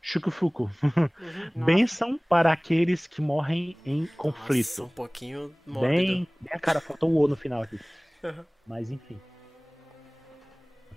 Shukufuku. Uhum. Bênção para aqueles que morrem em Nossa, conflito. um pouquinho mórbido. Bem, bem a cara, faltou o O no final aqui. Uhum. Mas enfim.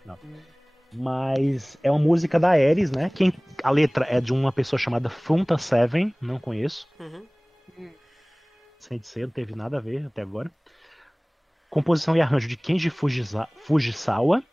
Final. Mas é uma música da Ares, né? Quem, a letra é de uma pessoa chamada Funta Seven, não conheço. Uhum. Sem ser, não teve nada a ver até agora. Composição e arranjo de Kenji Fujiza- Fujisawa.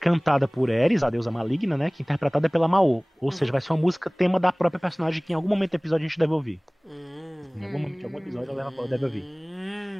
Cantada por Ares, a deusa maligna, né? Que é interpretada pela Mao. Ou seja, vai ser uma música tema da própria personagem que em algum momento do episódio a gente deve ouvir. Hum. Em algum momento, em algum episódio ela deve- deve ouvir.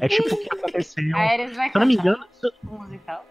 É tipo o que aconteceu. A Ares vai Se eu não me engano, o musical.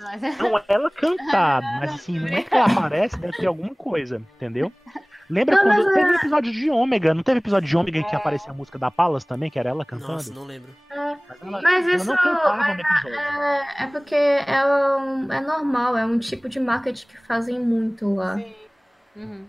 Mas... Não, ela cantada, mas assim, no momento que ela aparece, deve ter alguma coisa, entendeu? Lembra Não, quando teve é- um episódio de Ômega? Não teve episódio de Ômega em que aparecia a música da Palas também, que era ela cantando? Nossa, não lembro. Mas, ela, Mas ela isso não cantava no episódio. é, é porque é, um- é normal, é um tipo de marketing que fazem muito lá. Sim. Uhum.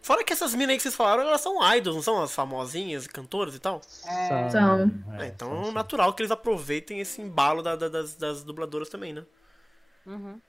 Fora que essas minas aí que vocês falaram, elas são idols, não são as famosinhas, cantoras e tal? São, São. é, É, então é natural que eles aproveitem esse embalo da- da- das, das dubladoras também, né? Uhum.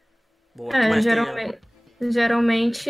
Boa, É, mas tem- geralmente, geralmente,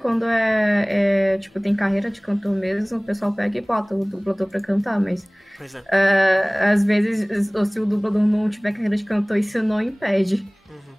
quando é, é, tipo, tem carreira de cantor mesmo, o pessoal pega e bota o dublador pra cantar, mas Pois é. é, às vezes, ou se o dublador não tiver carreira de cantor, isso não impede. Uhum.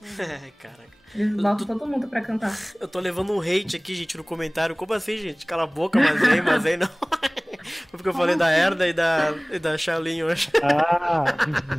É, caraca. Eles Eu botam tô- todo mundo pra cantar. Eu tô levando um hate aqui, gente, no comentário. Como assim, gente? Cala a boca, mas aí, mas aí não. Foi porque eu falei da Erda e da, e da Shaolin hoje. Ah,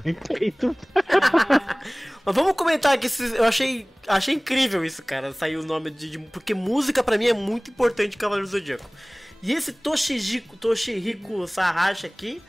bem feito. Mas vamos comentar aqui, esses- eu achei, achei incrível isso, cara, saiu o nome de, de- Porque música pra mim é muito importante em Cavaleiro do Zodíaco. E esse Toshihiko, Toshihiko Sahashi aqui,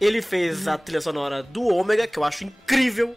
ele fez a trilha sonora do Ômega, que eu acho incrível.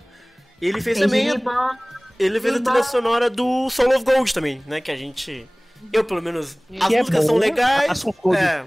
Ele fez também. Bom. Ele fez a trilha sonora do Soul of Gold também, né? Que a gente. Eu, pelo menos. As Que é músicas são legais. of. É.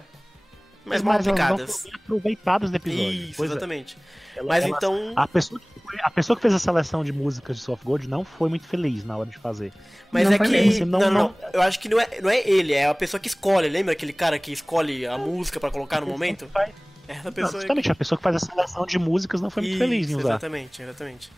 Mas mal elas não aplicadas. aproveitadas do episódio. Isso, é. exatamente. Ela- Mas ela- então. A pessoa, que a pessoa que fez a seleção de músicas de Soft Gold não foi muito feliz na hora de fazer. Mas Não é que. Não, Não, não, não. Eu acho que não é, não é ele, é a pessoa que escolhe. Lembra aquele cara que escolhe a música pra colocar no momento? É essa Não, pessoa. aí. justamente, a pessoa que faz a seleção de músicas não foi muito feliz em usar. Exatamente, exatamente.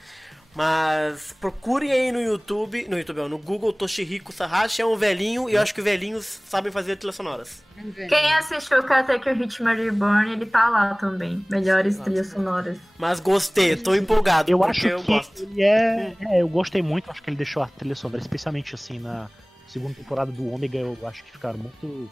Mas procurem aí no YouTube, no YouTube, ó, no Google Toshihiko Sahashi é um velhinho e eu acho que velhinhos sabem fazer trilhas sonoras. Quem assistiu Katek Hitman Reborn, ele tá lá também. Melhores trilhas sonoras. Mas gostei, tô empolgado. Eu acho eu que gosto. ele é, é, Eu gostei muito, acho que ele deixou a trilha sonora, especialmente assim na segunda temporada do Ômega, eu acho que ficaram muito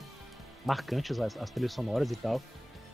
marcantes as, as trilhas sonoras e tal.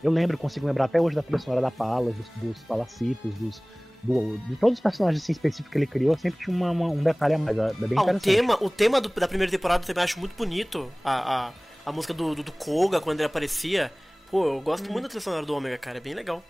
Eu lembro, consigo lembrar até hoje da trilha sonora da Palas, dos, dos Palacitos, dos. Do, de todos os personagens assim, específicos que ele criou, sempre tinha uma- uma- um detalhe a mais. É bem Ah, o tema, o tema do- da primeira temporada eu também acho muito bonito. A, a, a música do, do, do Koga, quando ele aparecia. Pô, eu gosto muito da trilha sonora do Ômega, cara. É bem legal.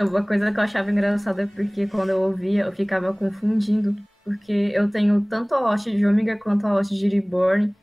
Uma coisa que eu achava engraçada é porque quando eu ouvia, eu ficava confundindo. Porque eu tenho tanto a host de Ômega quanto a host de Reborn.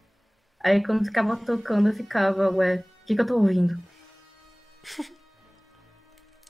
Aí quando ficava tocando, eu ficava, ué, o que, que eu tô ouvindo?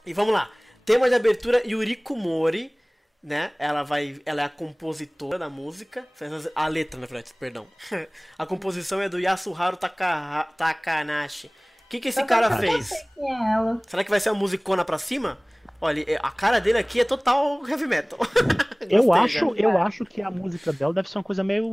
E vamos lá. Tema de abertura, Yuriko Mori, né? Ela vai. Ela é a compositora da música. A letra, na verdade, perdão. a composição é do Yasuharu Taka, Takanashi. O que, que esse cara fez? Quem é ela? Será que vai ser uma musicona pra cima? Olha, a cara dele aqui é total heavy metal. Eu Gostei, acho, cara. eu acho que a música dela deve ser uma coisa meio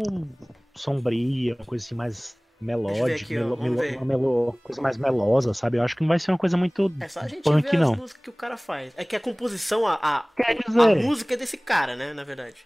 sombria, uma coisa assim mais melódica, melo- melo- melo- coisa mais melosa, sabe? Eu acho que não vai ser uma coisa muito É só a gente punk, ver não. as músicas que o cara faz. É que a composição, a, a, a música é desse cara, né? Na verdade.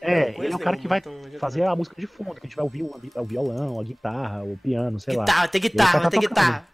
É, ele é o cara que vai então fazer a música de fundo, que a gente vai ouvir o, o violão, a guitarra, o piano, sei lá. Guitarra, tem Ele guitarra, tá tem tocando. guitarra.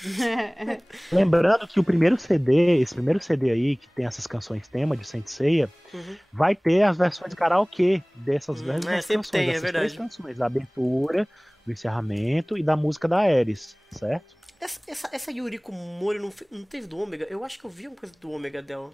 Lembrando que o primeiro CD, esse primeiro CD aí, que tem essas canções tema de Saint Seiya, Uhum. vai ter as versões karaokê dessas Hum, mesmas é, sempre canções, tem, é verdade. três canções, da abertura, do encerramento e da música da Ares, certo? Essa, essa, essa Yuriko Mori não, não teve do Ômega? Eu acho que eu vi uma coisa do Ômega dela.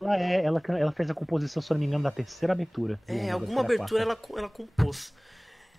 Ela, é, ela, ela fez a composição, se não me engano, da terceira abertura. É, alguma a abertura ela, ela compôs.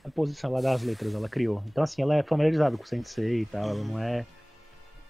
Composição lá das letras, ela criou. Então, assim, ela é familiarizada com o Sensei e tal, ela não é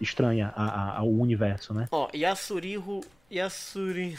estranha a- a- ao universo, né? Ó, Yasuriho. Yasuri.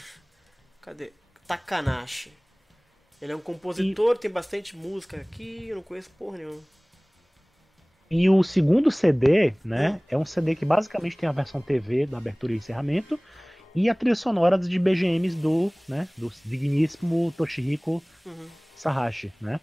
Cadê? Takanashi. Ele é um compositor, tem bastante música aqui, eu não conheço porra nenhuma. E o segundo CD, né, Hum. é um CD que basicamente tem a versão TV da abertura e encerramento e a trilha sonora de BGMs do, né, do digníssimo Toshihiko Uhum. Sahashi, né?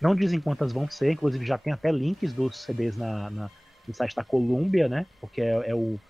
Não dizem quantas vão ser, inclusive já tem até links dos CDs na, na- no site da Columbia, né? Porque é, é o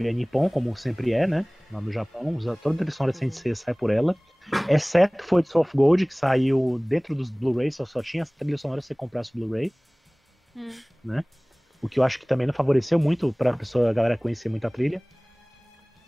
é Nippon, como sempre é, né? Lá no Japão, toda a trilha sonora de Sensei sai por ela. Exceto Foids of Gold, que saiu dentro dos Blu-rays, só, só tinha essa trilha sonora se você comprasse o Blu-ray. Hum. Né? O que eu acho que também não favoreceu muito pra pessoa, a galera conhecer muito a trilha.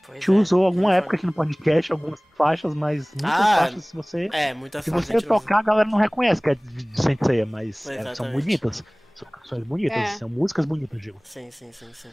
A Pois gente é, usou alguma não época aqui no podcast, algumas faixas, mas muitas Ah, faixas, se você É, muitas se você não usa. tocar, a galera não reconhece que é de de Sensei, mas é, são bonitas. São canções bonitas, É. são músicas bonitas, digo. Sim, sim, sim, sim.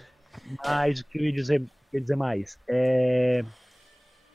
Mas o que eu ia dizer, ia dizer mais? É...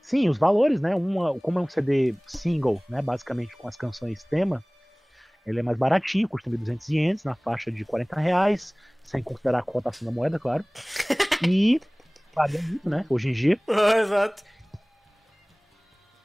Sim, os valores, né? Uma, como é um CD single, né? Basicamente com as canções tema, ele é mais baratinho, custa 1.200 ienes, na faixa de 40 reais, sem considerar a cotação da moeda, claro. E valia muito, né? Hoje em dia. Ah, Exato.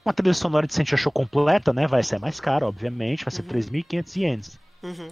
Uma trilha sonora de Sente Show completa, né? Vai ser mais caro, obviamente, vai ser Uhum. 3.500 ienes. Uhum.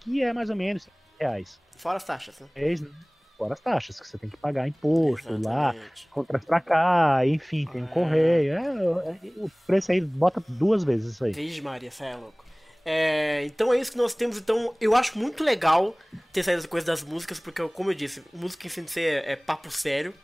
que é mais ou menos reais. Fora as taxas, né? Reais, né? Fora as taxas, que você tem que pagar imposto lá, Exatamente. contrato pra cá, enfim, tem o Ah. correio. É, é, o preço aí bota duas vezes isso aí. Vixe Maria, você é louco. É, então é isso que nós temos. Então eu acho muito legal ter saído essa coisa das músicas, porque, como eu disse, música em Sensei é, é papo sério.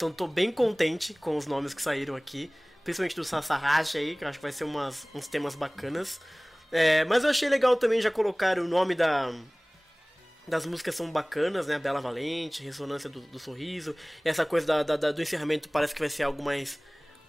Então tô bem contente com os nomes que saíram aqui. Principalmente do Sasahashi aí, que eu acho que vai ser umas, uns temas bacanas. É, mas eu achei legal também já colocar o nome da, das músicas são bacanas, né? Bela Valente, Ressonância do, do Sorriso. E essa coisa da, da- da- do encerramento parece que vai ser algo mais.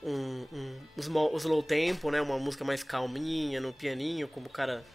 Um, um, um slow, um slow tempo, né? Uma música mais calminha, no pianinho, como o cara.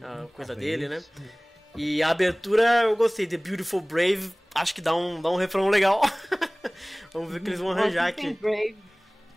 A coisa dele, né? E a abertura eu gostei, The Beautiful Brave, acho que dá um, dá um refrão legal. Vamos ver o que eles vão arranjar aqui. Brave,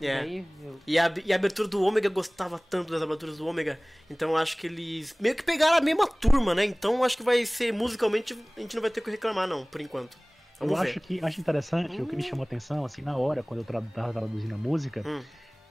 É. Eu- E a, e a abertura do Ômega eu gostava tanto das aberturas do Ômega. Então eu acho que eles meio que pegaram a mesma turma, né? Então eu acho que vai ser musicalmente a gente não vai ter o que reclamar, não, por enquanto. Eu Vamos ver. acho que acho interessante, o que me chamou a atenção, assim, na hora, quando eu tava traduzindo a música, Hum.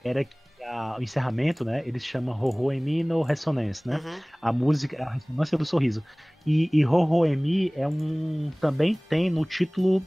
era que a- o encerramento, né? Eles chamam Hoho Emi no Resonance, né? Uhum. A música, a ressonância do sorriso. E, e Hoho Emi é um. também tem no título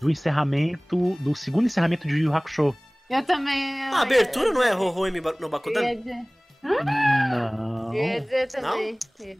do encerramento, do segundo encerramento de Yu Yu Hakusho. Eu também. Ah, a abertura não é Hoho no Eu Bakudan? dizer, Não. eu ia dizer também. Eu dizer.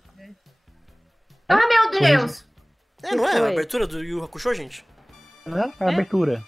Ah, meu Deus! É, não é? A Foi. abertura do Yu Hakusho, gente? É a abertura.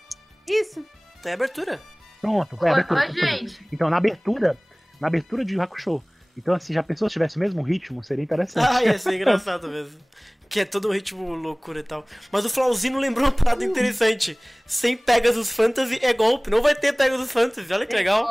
Isso. É a abertura. Pronto, é a Ó, abertura. gente. Então, na abertura, na abertura de Yu Yu Hakusho. Então, assim, já pensou se tivesse o mesmo ritmo, seria interessante. Ah, ia ser engraçado mesmo. Que é todo um ritmo loucura e tal. Mas o Flauzino lembrou uma parada interessante. Sem Pegasus Fantasy é golpe. Não vai ter Pegasus Fantasy. Olha que legal.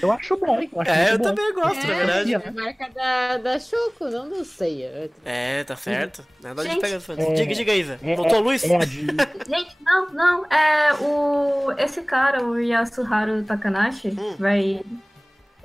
Eu acho bom. Eu acho É, eu bom. também gosto, na verdade. É. É a marca da, da Chuco, não do Ceia. É, tá certo. Nada de Gente, Pegasus Fantasy. é- Diga, diga, Isa. É, Voltou a é- luz? É de... Gente, não, não. É o. Esse cara, o Yasuharu Takanashi, Hum. vai.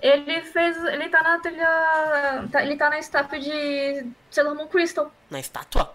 Ele fez. Ele tá na trilha. tá- ele tá na staff de Sailor Moon Crystal. Na estátua?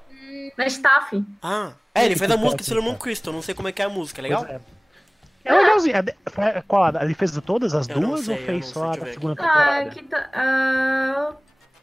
Na staff. Ah. É, ele fez a música de Sailor Moon Crystal. Não sei como é que é a música. Legal? Pois é. É legalzinho. É Qual? Ele fez todas as Eu duas sei, ou fez só a segunda Ah, temporada? aqui tá. ah,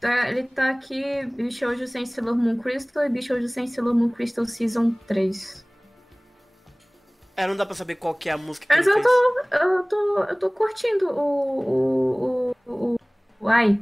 tá- ele tá aqui. Bishoujo sem Sailor Moon Crystal e Bishoujo sem Sailor Moon Crystal Season 3. É, não dá pra saber qual que é a música que Mas ele eu fez. tô. Eu tô. Eu tô curtindo o. o, o, o, o ai.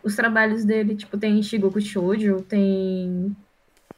Os trabalhos dele, tipo, tem Shigoku Shoujo, tem.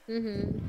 Uhum.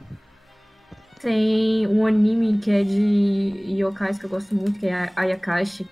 Tem um anime que é de yokais que eu gosto muito, que é Ayakashi.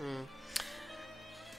Hum.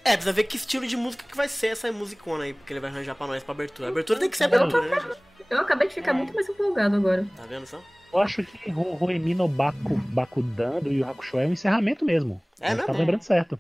É, precisa ver que estilo de música que vai ser essa musicona aí, porque ele vai arranjar pra nós pra abertura. A abertura tem que ser abertura, né, gente? Eu acabei de ficar muito mais empolgado agora. Tá vendo só? Eu acho que Ro- Roemi no Baku, Bakudan do Yu Hakusho é um encerramento mesmo. É, né? tava lembrando certo.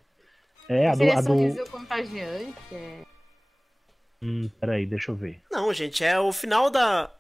É, a do... Seria A do... sorriso contagiante. É... Hum, peraí, deixa eu ver. Não, gente, é o final da.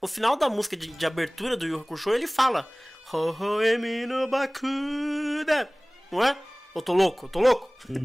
O final da música de, de abertura do Yu Hakusho, ele fala. Ho ho emi no bakuda. Não é? Eu tô louco? Eu tô louco? Hum,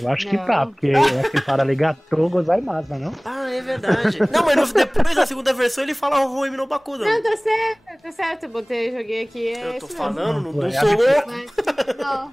eu acho que Não. tá, porque eu acho que ele para legatou gozar mais, mas não? Ah, é verdade. não, mas no- depois da segunda versão ele fala Ruim no Bakuda. Não, tá certo, tá certo. Eu botei, joguei aqui. É Eu tô falando, não, não é sou louco. Mas, não,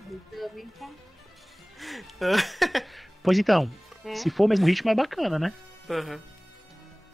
tá. Pois então, É. se for o mesmo ritmo é bacana, né? Aham.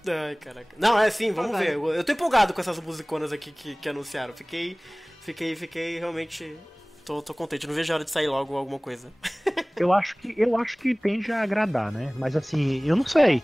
Ai, caraca. Não, é sim, vamos ver. Eu eu tô empolgado com essas musiconas aqui que, que anunciaram. Fiquei. Fiquei, fiquei realmente. Tô, tô contente. Não vejo a hora de sair logo alguma coisa. Eu acho que eu acho que tende a agradar, né? Mas assim, eu não sei.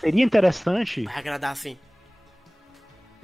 Seria interessante, Vai agradar sim.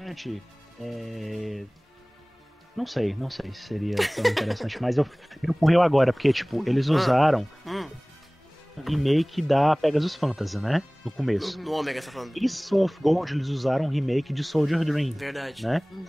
gente, é, não sei, não sei se seria tão interessante, mas eu me ocorreu agora porque tipo, eles usaram Hum, um remake da Pegasus Fantasy, né? No começo. no Omega você tá falando. E Soul of Gold eles usaram um remake de Soldier Dream, Verdade. né? Uhum.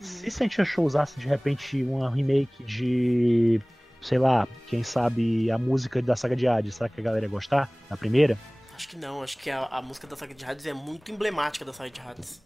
Se Sentia Show usasse de repente uma remake de, sei lá, quem sabe a música da saga de Hades, será que a galera ia gostar? Na primeira? Acho que não, acho que a, a música da saga de Hades é muito emblemática da saga de Hades.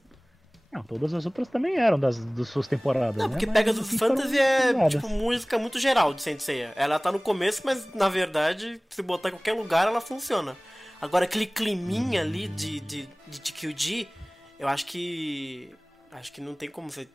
Não, todas as outras também eram das, das suas temporadas, Não, né? porque Pegasus foram Fantasy é tipo música muito geral de Senseiya. Ela tá no começo, mas na verdade, se botar em qualquer lugar, ela funciona. Agora aquele climinha ali de, de, de TQD, eu acho que. Acho que não tem como você.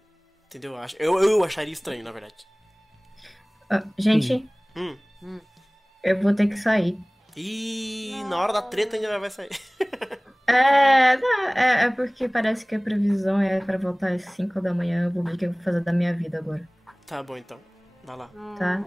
Entendeu? Eu, acho- eu, eu acharia estranho, na verdade. Ah, gente, Hum. eu vou ter que sair. E na hora da treta ainda vai sair. É, não, é, é porque parece que a previsão é pra voltar às 5 da manhã. Eu vou ver o que eu vou fazer da minha vida agora, Tá bom então. Vai lá. tá?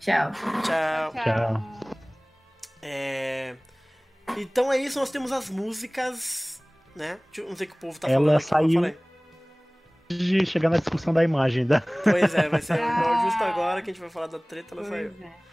Tchau. Tchau. Tchau. É... Então é isso, nós temos as músicas, né? Deixa eu- Não sei o que o povo tá Ela falando aqui, mas saiu-. De chegar na discussão da imagem da. Pois é, vai ser Ah. justo agora que a gente vai falar da treta, ela saiu. É.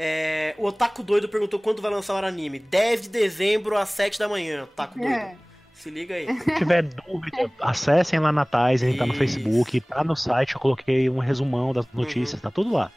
É, o Otaku Doido perguntou quando vai lançar o anime. 10 de dezembro às 7 da manhã, Otaku Doido. É. Se liga aí. Se tiver dúvida, acessem lá na Tizen, tá no. Facebook, tá no site, eu coloquei um resumão das notícias, tá tudo lá.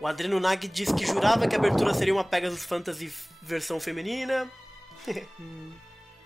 O Adriano Nag disse que jurava que a abertura seria uma Pegasus Fantasy versão feminina.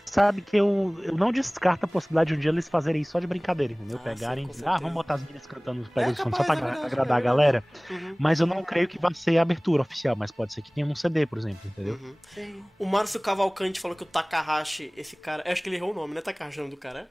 Sabe que eu, eu não descarto a possibilidade de um dia eles fazerem isso só de brincadeira, entendeu? Ah, Pegarem, sim, ah, vamos botar as meninas cantando os Pegasus É só pra é verdade, agradar é a galera. Uhum, Mas eu não creio que vai ser a abertura oficial, mas pode ser que tenha um CD, por exemplo, entendeu? uhum. Sim. O Márcio Cavalcante falou que o Takahashi, esse cara. eu Acho que ele errou o nome, né? Takahashi é o do cara,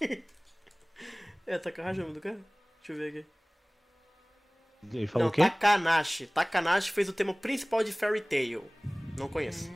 é? é, Takahashi é o nome do cara? Deixa eu ver aqui. Ele falou Não, o quê? Takanashi. Takanashi fez o tema principal de Fairy Tail. Não conheço.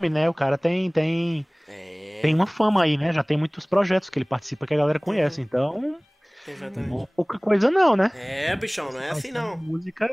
Né, o cara tem, tem, É, tem uma fama aí, né? Já tem muitos projetos que ele participa que a galera conhece, então exatamente. é pouca coisa não, né? É, bichão, não é assim não. Música,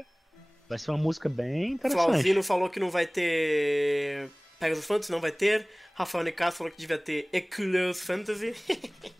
vai ser uma música bem interessante. Flauzino falou que não vai ter Pegasus Fantasy, não vai ter. Rafael Nicasso falou que devia ter Eclipse Fantasy.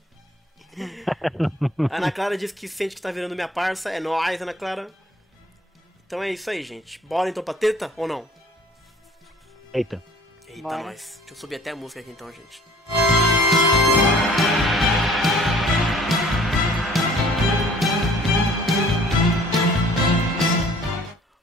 Ana Clara disse que sente que tá virando minha parça. É nóis, Ana Clara. Então é isso aí, gente. Bora então pra treta ou não? Eita. Eita, Bora. nós. Deixa eu subir até a música aqui então, gente.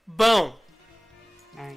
Bom, Ai.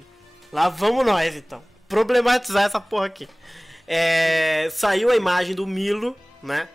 lá vamos nós então. Problematizar essa porra aqui. É, saiu a imagem do Milo, né?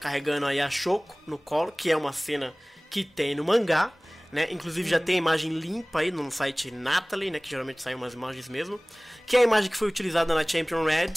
Carregando aí a Shoko no colo, que é uma cena que tem no mangá, né? Inclusive já tem a imagem limpa aí no site Natalie, né? Que geralmente saem umas imagens mesmo. Que é a imagem que foi utilizada na Champion Red.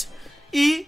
E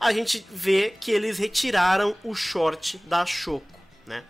a gente vê que eles retiraram o short da Shoko, né?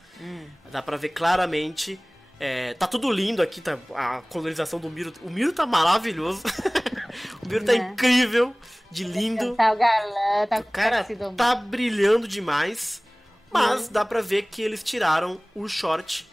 Dá pra ver claramente. é, tá tudo lindo aqui, tá, a colorização do Miro. O Miro tá maravilhoso. o Miro tá Né? incrível, de lindo. Tá o galã, tá O cara tá brilhando demais. Mas dá pra ver que eles tiraram o short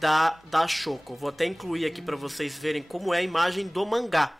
da, da Shoko. Vou até incluir aqui pra vocês verem como é a imagem do mangá.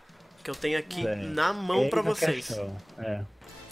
Que eu tenho aqui É. na mão Eis pra a vocês. É.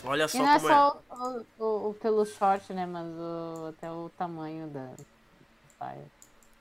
Olha E só não é como é. só o, o, o pelo short, né? Mas o, até o tamanho da saia.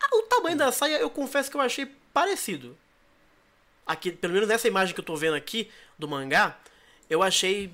Ah, o tamanho da saia eu confesso que eu achei parecido. Aqui, pelo menos nessa imagem que eu tô vendo aqui do mangá, eu achei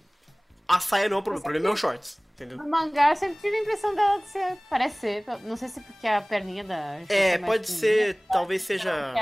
a saia não é o problema, o problema é os shorts, entendeu? No mangá eu sempre tive a impressão dela de ser. Parece ser. Não sei se porque a perninha da. É, pode ser, pode talvez seja,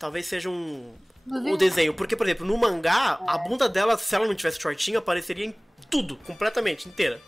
talvez seja um O desenho, porque por exemplo, no mangá, a bunda dela, se ela não tivesse shortinho, apareceria em tudo, completamente, inteira,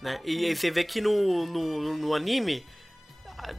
né? E aí você vê que no, no, no anime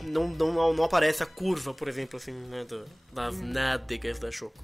não, não, não aparece a curva, por exemplo, assim, né, do, das nádegas da Choco.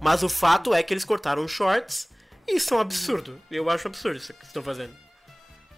Mas o fato é que eles cortaram shorts e isso é um absurdo. Eu acho absurdo isso que estão fazendo.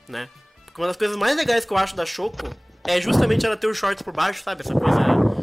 Né? Porque uma das coisas mais legais que eu acho da Choco é justamente ela ter os shorts por baixo, sabe? Essa coisa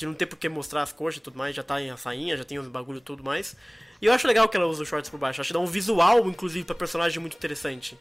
de não ter por que mostrar as coxas e tudo mais, já tá em a sainha, já tem os bagulho e tudo mais. E eu acho legal que ela usa os shorts por baixo. Acho que dá um visual, inclusive, pra personagem muito interessante.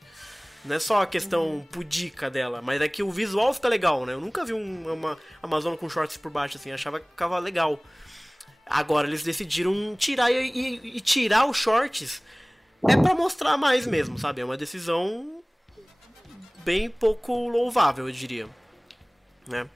Não é só a questão pudica dela, mas é que o visual fica legal, né? Eu nunca vi um, uma Amazona com shorts por baixo, assim, achava que ficava legal. Agora eles decidiram tirar e, e, e tirar os shorts é para mostrar mais mesmo, sabe? É uma decisão bem pouco louvável, eu diria. Né?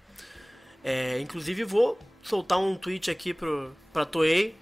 É, inclusive vou soltar um tweet aqui pro, pra Toei.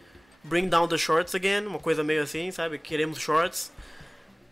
Bring down the shorts again, uma coisa meio assim, sabe? Queremos shorts.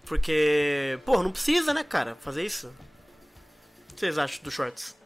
Porque, pô, não precisa, né, cara, fazer isso. O que vocês acham dos shorts?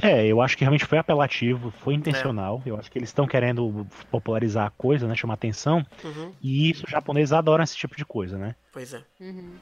É, eu acho que realmente foi apelativo, foi intencional. É. Eu acho que eles estão querendo popularizar a coisa, né? Chamar atenção. Uhum. E isso, os japoneses adoram esse tipo de coisa, né? Pois é. Uhum.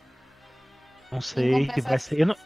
Não sei se vai ser. Eu não,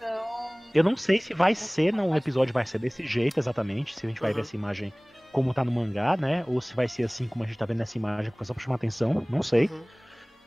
eu não sei se vai ser, não, o episódio vai ser desse jeito exatamente. Se a gente vai Uhum. ver essa imagem como tá no mangá, né? Ou se vai ser assim como a gente tá vendo nessa imagem, que foi só pra chamar atenção. Não sei. Uhum.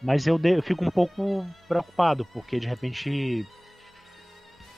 Mas eu, de- eu fico um pouco preocupado, porque de repente.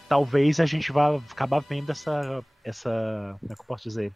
Talvez a gente vá acabar vendo essa. essa como é que eu posso dizer?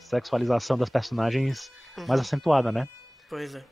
Sexualização das personagens mais Uhum. acentuada, né? Pois é.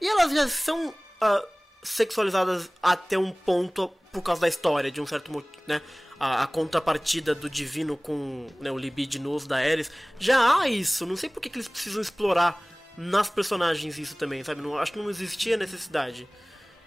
E elas já são ah, sexualizadas até um ponto por causa da história, de um certo motivo, né? A, a contrapartida do divino com né, o libidinoso da Ares. Já há isso, não sei por que, que eles precisam explorar nas personagens isso também, sabe? Não, acho que não existia necessidade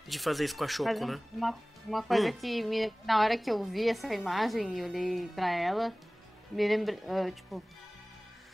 de fazer isso com a Mas Choco, né? uma, uma coisa Hum. que me- na hora que eu vi essa imagem e olhei pra ela, me lembrou, tipo,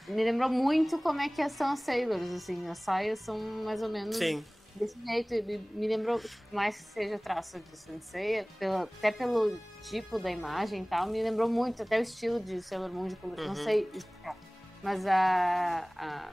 me lembrou muito como é que são as Sailors, assim, as saias são mais ou menos Sim. Desse jeito, me, lembrou, tipo, mais que seja traço de Sensei, pela- até pelo tipo da imagem e tal, me lembrou muito, até o estilo de Sailor Moon, de color, não Uhum. sei explicar, mas a, a,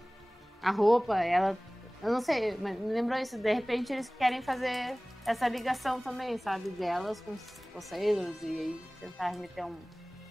a roupa, ela, eu não sei, mas me lembrou isso, de repente eles querem fazer essa ligação também, sabe, delas com os, Sailors e aí tentar remeter um,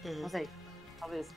Uhum. não sei, talvez.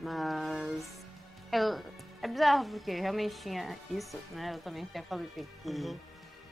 Mas eu, é bizarro, porque realmente tinha isso, né? Eu também até falei que Uhum.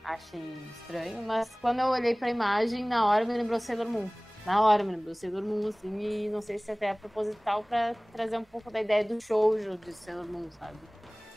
Achei estranho, mas quando eu olhei pra imagem, na hora me lembrou Sailor Moon. Na hora me lembrou Sailor Moon, assim, e não sei se até é proposital pra trazer um pouco da ideia do shoujo de Sailor Moon, sabe?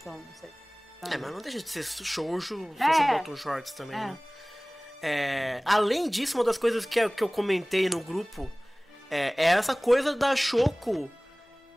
Então, não sei. Então, É, mas não deixa de ser shoujo se É. você bota um shorts também, É. né? É, além disso, uma das coisas que, eu- que eu comentei no grupo é, é essa coisa da Choco.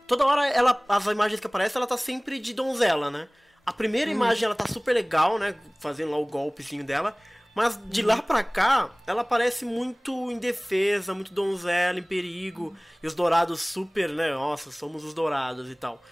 Toda hora ela, as imagens que aparecem, ela tá sempre de donzela, né? A primeira imagem ela tá super legal, né? Fazendo lá o golpezinho dela. Mas de lá pra cá, ela parece muito indefesa, muito donzela, em perigo. E os dourados super, né? Nossa, somos os dourados e tal.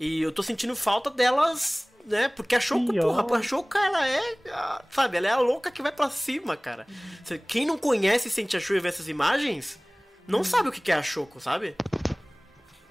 E eu tô sentindo falta delas, né? Porque a Choco, Ih, ó. porra, a Choco, ela é, a- sabe, ela é a louca que vai pra cima, cara. Cê- Quem não conhece e sente a Choco e vê essas imagens, não sabe o que que é a Choco, sabe?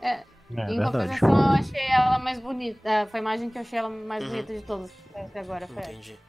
É, É em verdade. compensação, eu achei ela mais bonita. Foi a imagem que eu achei ela mais Uhum. bonita de todas até agora. Foi. Entendi.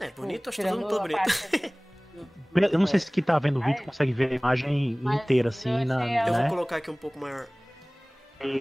É, bonito, acho que todo mundo a bonito. Eu não sei se quem tá vendo o vídeo consegue ver a imagem Mas inteira, assim, na, ela- Eu né? vou colocar aqui um pouco maior.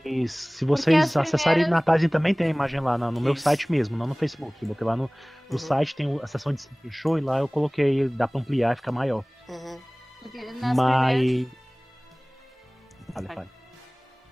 E se vocês as acessarem primeiras- na página também tem a imagem lá no meu Isso. site mesmo, não no Facebook. Eu botei lá no, no Uhum. site, tem a seção de show e lá eu coloquei, dá pra ampliar e ficar maior. Uhum. Porque nas Mas. primeiras- Fale, fale.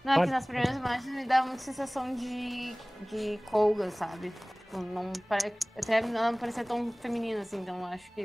Não, é Pode. que nas primeiras imagens me dá muita sensação de, de colga, sabe? Tipo, não pare... Até ela não parecia tão feminina assim, então acho que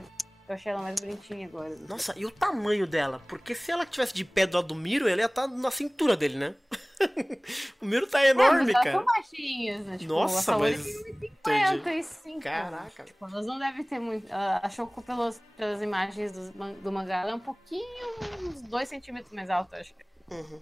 eu achei ela mais bonitinha agora. Nossa, e o tamanho dela? Porque se ela tivesse de pé do lado do Miro, ela ia estar na cintura dele, né? o Miro tá É, enorme, mas elas cara. são baixinhas, né? Tipo, Nossa, a mas- tem Entendi. 55. Caraca. Tipo, elas não devem ter muito. Achou que pelas, pelas imagens do, do mangá, ela é um pouquinho, uns 2 centímetros mais alta, acho. Uhum.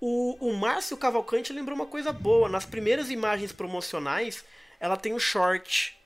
O, o Márcio Cavalcante lembrou uma coisa boa. Nas primeiras imagens promocionais, ela tem um short.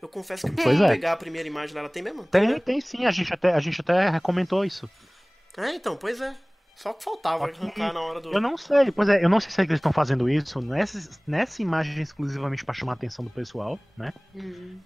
Eu confesso que eu preciso é. pegar a primeira imagem lá. Ela tem mesmo? Tem, né? tem sim, a gente até, a gente até comentou isso. É, então, pois é. Só que faltava Só que arrancar na hora do. Eu não sei, pois é, eu não sei se eles estão fazendo isso nessa, nessa imagem exclusivamente pra chamar a atenção do pessoal, né? Hum.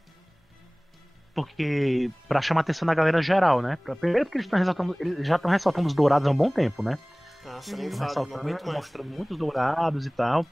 Porque. pra chamar a atenção da galera geral, né? Primeiro porque eles, tão ressaltando, eles já estão ressaltando os dourados há um bom tempo, né? Nossa, nem Uhum. falo, não mostrando muitos dourados e tal.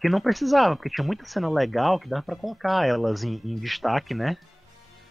Que não precisava, porque tinha muita cena legal que dava pra colocar elas em, em destaque, né?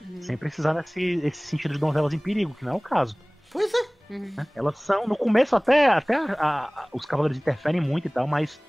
Uhum. Sem precisar nesse esse sentido de donzelas em perigo, que não é o caso. Pois é. Uhum. né? Elas são, no começo até, até a- a- os cavaleiros interferem muito e tal, mas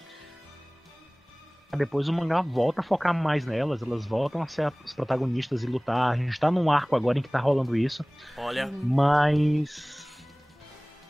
depois o mangá volta a focar mais nelas, elas voltam a ser as protagonistas e lutar. A gente tá num arco agora em que tá rolando isso, Olha. Uhum. mas.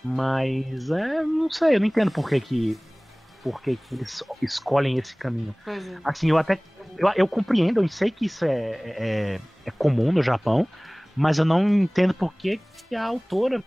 Mas é. não sei, eu não entendo por que que. Por que, que eles escolhem esse caminho. Pois é. Assim, eu até. Eu, eu compreendo, eu sei que isso é, é, é comum no Japão, mas eu não entendo por que, que a autora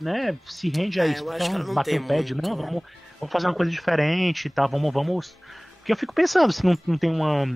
né, se rende a É, isso. eu acho que ela não bater tem o pé de, não, né? vamos, vamos fazer uma coisa diferente, tá? Vamos, vamos. Porque eu fico pensando se não, não tem uma.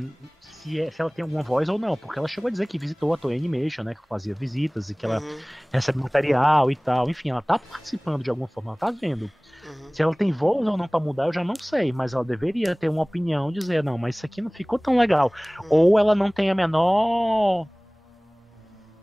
Se, é- se ela tem alguma voz ou não, porque ela chegou a dizer que visitou a Toei Animation, né? Que fazia visitas e que ela Uhum, recebe material e tal. Enfim, ela tá participando de alguma forma, ela tá vendo. uhum. Se ela tem voz ou não pra mudar, eu já não sei, mas ela deveria ter uma opinião, dizer, não, mas isso aqui não ficou tão legal. Hum. Ou ela não tem a menor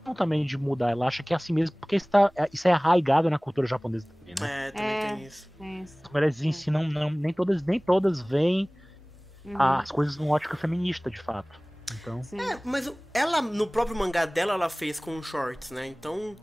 não também de mudar, ela acha que é assim mesmo, porque isso, tá, é- isso é arraigado na cultura japonesa também, né? É, também É. tem isso. As mulheres ensinam, não, nem todas, nem todas veem Uhum. as coisas numa ótica feminista, de fato. Então, Sim. É, mas ela, no próprio mangá dela, ela fez com shorts, né? Então,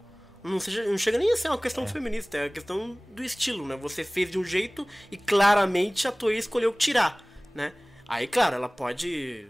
não, seja, não chega nem a ser uma questão feminista, é a questão do estilo, né? Você fez de um jeito e claramente a Toei escolheu tirar, né? Aí, claro, ela pode,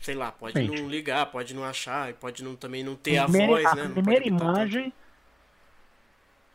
sei lá, pode Gente. não ligar, pode não achar, e pode não, também não ter a primeira, voz, a né? Não primeira imagem,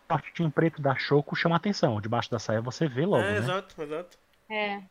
o shortinho preto da Shoko chama atenção. Debaixo da saia você vê logo, É, né? exato, exato. É.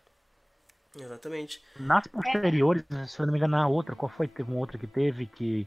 Exatamente. Nas posteriores, se eu não me engano, na outra, qual foi? Teve uma outra que teve que.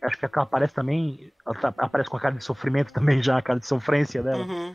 Acho que ela aparece também. Ela tá- aparece com a cara de sofrimento também, já, a cara de sofrência dela. Uhum.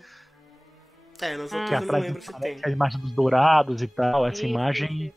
É, nas Ah. outras Que eu não lembro se tem. a imagem dos dourados e tal. Essa imagem.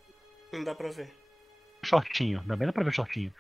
Não dá pra ver. Shortinho, também dá pra ver shortinho.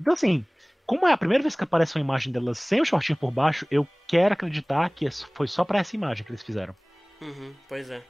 Então, assim, como é a primeira vez que aparece uma imagem dela sem o shortinho por baixo, eu quero acreditar que foi só pra essa imagem que eles fizeram. Uhum, pois é.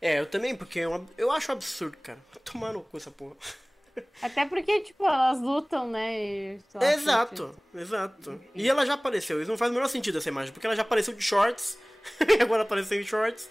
É, eu também, porque eu, eu acho absurdo, cara. Tomar no cu essa porra. Até porque, tipo, elas lutam, né? e, Exato, exato. E ela já apareceu, isso não faz o menor sentido essa imagem, porque ela já apareceu de shorts, e agora apareceu em shorts.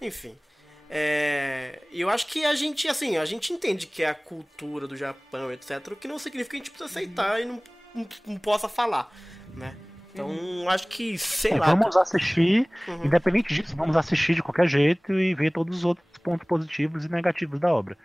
Enfim. É, E eu acho que a gente, assim, a gente entende que é a cultura do Japão, etc. O que não significa que a gente precisa aceitar e não, não, não possa falar, né? Então, acho que, sei É, lá. vamos assistir, Uhum. independente disso, vamos assistir de qualquer jeito e ver todos os outros pontos positivos e negativos da obra.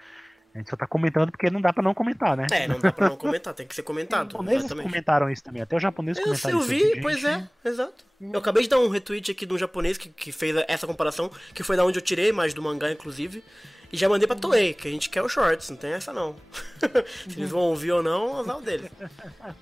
A gente só tá comentando porque não dá pra não comentar, né? É, não dá pra não comentar, tem que ser Os comentado. japoneses Exatamente. comentaram isso também, até os japoneses Eu, comentaram eu isso. vi, Gente, pois é, exato. Eu acabei de dar um retweet aqui de um japonês que, que fez essa comparação, que foi da onde eu tirei imagem do mangá, inclusive. E já mandei pra Toei, que a gente quer o shorts, não tem essa não. Se eles vão ouvir ou não, azar o deles.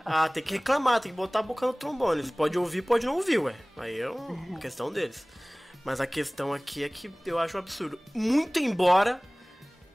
Ah, tem que reclamar, tem que botar a boca no trombone. Eles podem ouvir, pode não ouvir, ué. Aí é uma questão deles. Mas a questão aqui é que eu acho um absurdo. Muito embora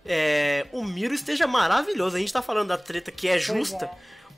é, o Miro esteja maravilhoso. A gente tá falando da treta que é justa.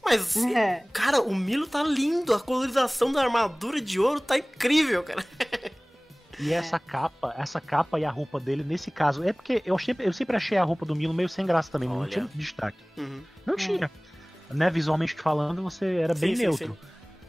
Mas, É. cara, o Milo tá lindo. A colorização da armadura de ouro tá incrível, cara. E essa capa, essa capa e a roupa dele, nesse caso, é porque eu sempre, eu sempre achei a roupa do Milo meio sem graça também, não Olha. tinha muito destaque. Uhum. Não tinha. Né, visualmente falando, você era bem Sim, sim, neutro. sim.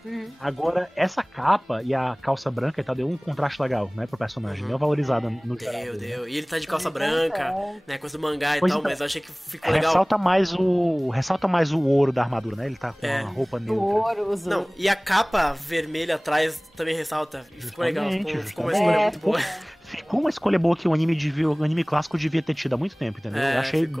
Uhum. Agora, essa capa e a calça branca tá, deu um contraste legal, né, pro personagem. Uhum. Deu valorizada no geral. Deu, né? deu. E ele tá de calça branca, É. né? Coisa do mangá e Pois tal, então. mas eu achei que ficou legal. Ressalta mais o. Ressalta mais o ouro da armadura, né? Ele tá com É. uma roupa O neutra. ouro, os Não, e a capa vermelha atrás também ressalta. E ficou legal, ficou, Justamente, ficou uma justamente. escolha É, muito boa. Ficou uma escolha boa que o anime, devia, o anime clássico devia ter tido há muito tempo, entendeu? É, eu achei ficou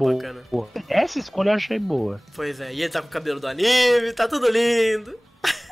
boa. bacana. boa. Essa escolha eu achei boa. Pois é, e ele tá com o cabelo do anime, tá tudo lindo.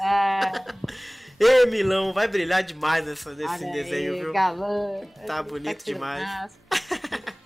É, Ê, Milão, vai brilhar demais nessa, nesse olha desenho, aí, viu? Galã. Tá bonito tirando demais.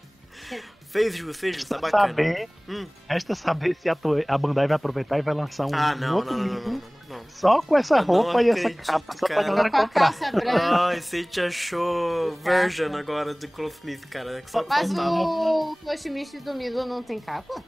Fez jus, fez jus, tá bacana. saber, Hum. resta saber se a, a Bandai vai aproveitar e vai lançar um, Ah, um não, outro não, não, livro não, não, não. só com essa roupa e essa capa, só pra cara. galera Com a comprar. Ai, você te achou version agora do Clothsmith, cara. É que só Mas faltava. o Koshimichi do Milo não tem capa?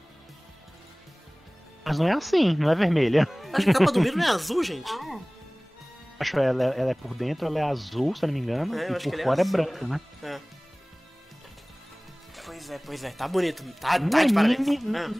Mas não é assim, não é vermelha. Acho que a capa do Miro não é azul, gente. Ah, Acho ela, ela é por dentro, ela é azul, se eu não me engano, É, e por é fora é, azul. branca, né? É. Pois é, pois é. Tá bonito. Tá, tá de parabéns. Ah,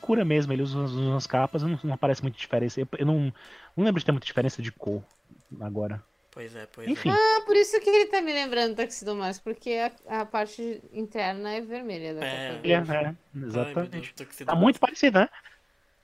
Cura mesmo, ele usa, usa umas capas, não, não aparece muita diferença. Eu, eu não, não lembro de ter muita diferença de cor agora. Pois é, pois Enfim. é. Ah, por isso que ele tá me lembrando do Tuxedo Mask, porque a, a parte interna é vermelha da É. capa É, verde. é, Ai, Deus, exatamente. com esse Tá muito parecido, né?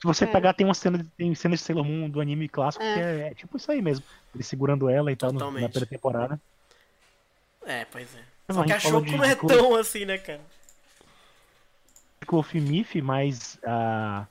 Se você É. pegar, tem uma cena de, tem cenas de Sailor Moon do anime clássico É. que é, é tipo isso aí mesmo. Ele segurando ela e tal no- na Totalmente. primeira temporada. É, pois é. Não, Só que a de- não é tão assim, né, cara? Cloth Miff, mas a,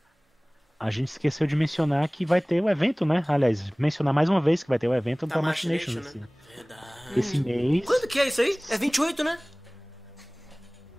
a gente esqueceu de mencionar que vai ter o evento, né? Aliás, mencionar mais uma vez que vai ter o evento Da da Machination Machination, né? esse, Verdade. esse mês. Quando que é isso aí? É 28, né?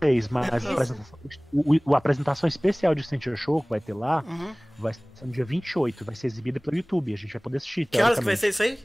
mês, mas a apresentação, o, o- a apresentação especial de Sentinel Show que vai ter lá Uhum. vai ser no dia 28, vai ser exibida pelo YouTube, a gente vai poder assistir. Que horas que vai ser isso aí?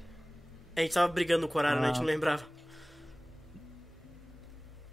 A gente tava brigando com o horário, né? A gente Ah. não lembrava. Se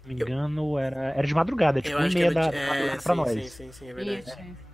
não me engano, era, era de madrugada, tipo Eu uma e meia era da, de... da É, madrugada pra sim, nós. sim, sim, sim, é verdade. Isso, isso.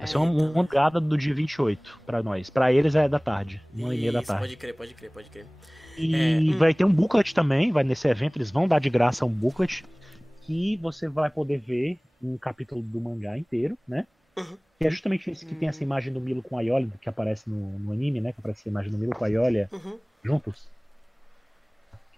Vai ser uma, uma madrugada do dia 28 pra nós. Pra eles é da tarde, uma e meia da tarde. pode crer, pode crer, pode crer. E É, hum. vai ter um booklet também, vai nesse evento, eles vão dar de graça um booklet que você vai poder ver um capítulo do mangá inteiro, né? Uhum. Que é justamente esse que tem essa imagem do Milo com a Iolia, que aparece no, no anime, né? Que aparece a imagem do Milo com a Iolia Uhum. juntos.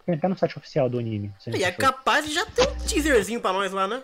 Tem até no site oficial do anime. E é capaz de já ter um teaserzinho pra nós lá, né?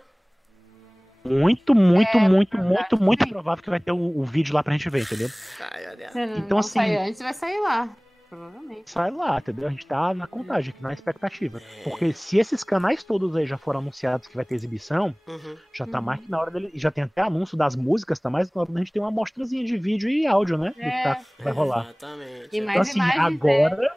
Muito, muito, É, muito, verdade. muito, muito provável que vai ter o, o vídeo lá pra gente ver, entendeu? Ai, não Então, assim- sair antes, vai sair lá. Provavelmente. Sai lá, entendeu? A gente tá na contagem, aqui na expectativa. Porque se esses canais todos aí já foram anunciados que vai ter exibição, Uhum. já tá Uhum. mais que na hora dele. e Já tem até anúncio das músicas, tá mais que na hora da gente ter uma amostrazinha de vídeo e áudio, né? Do que tá- vai rolar. Exatamente. Então, mais assim, imagens, agora.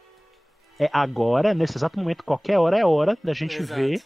É agora, nesse exato momento, qualquer hora é hora da gente Exato. ver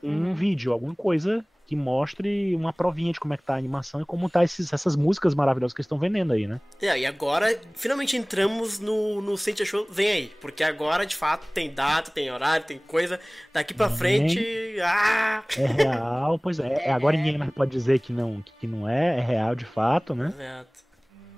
um Uhum. vídeo, alguma coisa que mostre uma provinha de como é que tá a animação e como tá esses, essas músicas maravilhosas que eles estão vendendo aí, né? É, e agora, finalmente entramos no, no Sentia Show. Vem aí. Porque agora, de fato, tem data, tem horário, tem coisa. Daqui pra Vem. frente. Ah! É real, pois é. É, Agora ninguém mais pode dizer que não, que não é, é real de fato, né? Exato.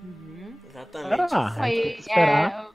Uhum. Exatamente. Ah, Foi. esperar.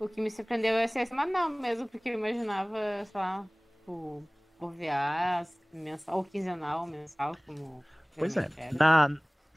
é, o que me surpreendeu é ser semanal mesmo, porque eu imaginava, sei lá, o OVA mensal, ou quinzenal, mensal, como. Pois é. Na,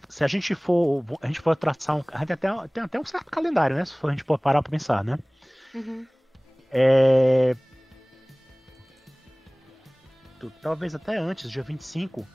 se a gente for. A gente for traçar um. A gente tem até, tem até um certo calendário, né? Se for a gente for parar pra pensar, né? Uhum. É. Talvez até antes, dia 25,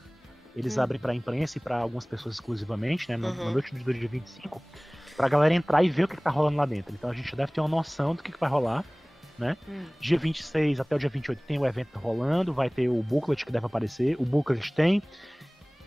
eles Hum. abrem pra imprensa e pra algumas pessoas exclusivamente, né? No, Uhum. Na noite do dia 25, pra galera entrar e ver o que, que tá rolando lá dentro. Então a gente deve ter uma noção do que, que vai rolar. Hum. Dia 26 até o dia 28 tem o evento rolando, vai ter o booklet que deve aparecer. O booklet tem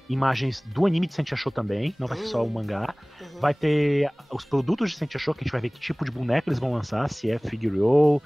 imagens do anime de Sentia Show também, não vai ser só o Hum. mangá. Uhum. Vai ter os produtos de Sentia Show, que a gente vai ver que tipo de boneco eles vão lançar, se é Figure ou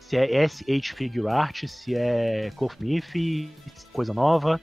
se é SH Figure Art, se é Cloth Myth, coisa nova.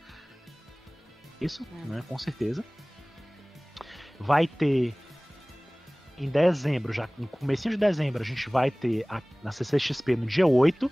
Isso, Hum. né, com certeza. Vai ter em dezembro, já no comecinho de dezembro, a gente vai ter a, na CCXP no dia 8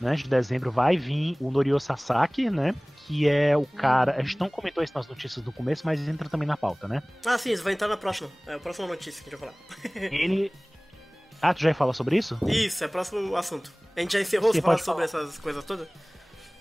né, de dezembro vai vir o Norio Sasaki, né? Que é o cara. A gente não comentou isso nas notícias do começo, mas entra também na pauta, né? Ah, sim, isso vai entrar na próxima. É a próxima notícia que a gente vai falar. Ele. Ah, tu já ia falar sobre isso? Isso, é o próximo assunto. A gente já encerrou Sim, falar sobre falar. essas coisas todas?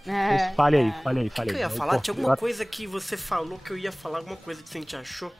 É, fale aí, é. fale aí, O fale que aí. eu ia Eu falar? Tinha alguma coisa que você falou que eu ia falar alguma coisa que você te achou?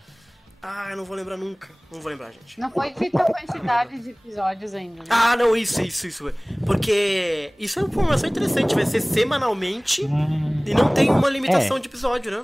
Ah, eu não vou lembrar nunca. Não vou lembrar, gente. Não foi dita a quantidade de episódios ainda, né? Ah, não, isso, isso, isso. Porque isso é uma informação interessante. Vai ser semanalmente Hum, e não tem uma limitação É. de episódio, né?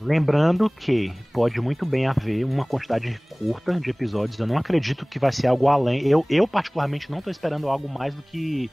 Lembrando que pode muito bem haver uma quantidade curta de episódios. Eu não acredito que vai ser algo além. Eu, eu particularmente, não tô esperando algo mais do que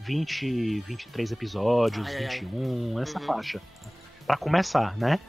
20, 23 episódios, Ai, ai, ai. 21, essa Uhum. faixa. Pra começar, né?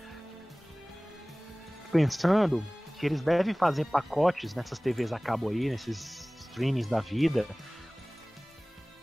Pensando que eles devem fazer pacotes nessas TVs a cabo aí, nesses streamings da vida.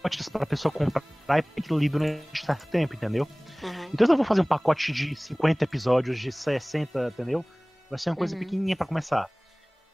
Pacotes pra pessoa comprar e ter aquilo ali durante certo tempo, entendeu? Uhum. Então eles não vão fazer um pacote de 50 episódios, de 60, entendeu? Vai ser uma coisa Uhum. pequenininha pra começar.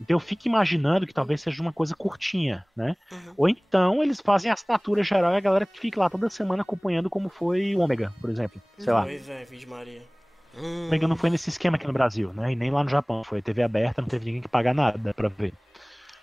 Então eu fico imaginando que talvez seja uma coisa curtinha, né? Uhum. Ou então eles fazem a assinatura geral e a galera que fica lá toda semana acompanhando como foi o Ômega, por exemplo. Sei lá. Pois é, Maria. Hum. Não foi nesse esquema aqui no Brasil, né? E nem lá no Japão. Foi TV aberta, não teve ninguém que pagar nada pra ver.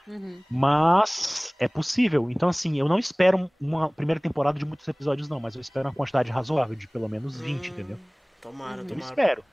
Uhum. Mas é possível. Então, assim, eu não espero uma primeira temporada de muitos episódios, não, mas eu espero uma quantidade razoável, de pelo menos 20, Hum, entendeu? Tomara, Uhum. Eu tomara. espero.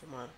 Tomara.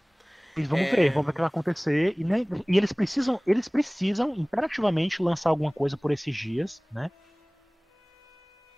Eles vamos É. ver, vamos ver o que vai acontecer. E, né, e eles precisam, eles precisam imperativamente lançar alguma coisa por esses dias, né?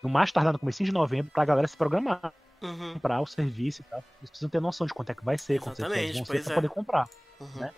No mais tardar no começo de novembro, pra galera se programar, Uhum, comprar o serviço e tal. Eles precisam ter noção de quanto é que vai ser, Exatamente, episódios vão ser pra é. poder comprar. uhum. Né?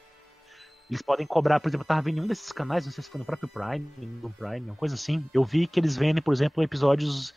Eles podem cobrar, por exemplo, eu tava vendo em um desses canais, não sei se foi no próprio Prime, no Prime, uma coisa assim. Eu vi que eles vendem, por exemplo, episódios.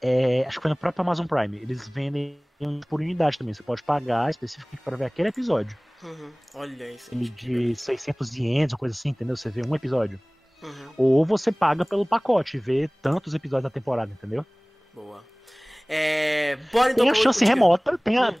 é, acho que foi no próprio Amazon Prime. Eles vendem por unidade também. Você pode pagar especificamente para ver aquele episódio. Uhum. Olha isso. Ele de 600 ienes, uma coisa assim, entendeu? Você vê um episódio. Uhum. Ou você paga pelo pacote e vê tantos episódios da temporada, entendeu? Boa. É. Bora então Tem a chance remota, tem a, Hum.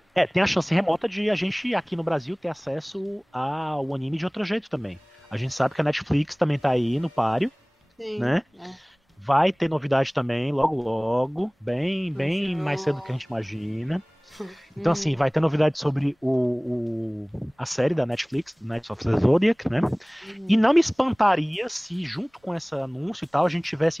é, tem a chance remota de a gente aqui no Brasil ter acesso ao anime de outro jeito também. A gente sabe que a Netflix também tá aí no páreo, Sim. né? É. Vai ter novidade também, logo logo, bem, bem Confirmou. mais cedo do que a gente imagina. Então, assim, vai ter novidade sobre o, o- a série da Netflix, Knights of the Zodiac, né? Uhum. E não me espantaria se, junto com esse anúncio e tal, a gente tivesse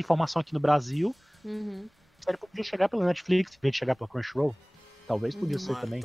informação aqui no Brasil. Uhum. Série podia chegar pela Netflix, em vez de chegar pela Crunchyroll. Talvez podia ser Tomara, também.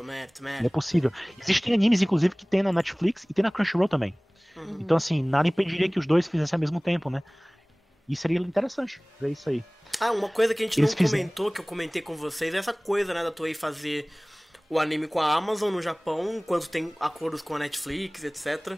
Não é possível. Existem animes, inclusive, que tem na Netflix e tem na Crunchyroll também. Uhum. Então, assim, nada impediria que os dois fizessem ao mesmo tempo, né? E seria interessante ver isso aí. Ah, uma coisa que a gente Eles não fizeram. comentou, que eu comentei com vocês, é essa coisa, né, da Toei fazer o anime com a Amazon no Japão, enquanto tem acordos com a Netflix, etc.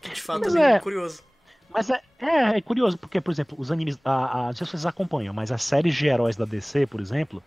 Que de fato Mas é, é. curioso. Mas é, é, é curioso, porque, por exemplo, os animes. A, a, não sei se vocês acompanham, mas as séries de heróis da DC, por exemplo.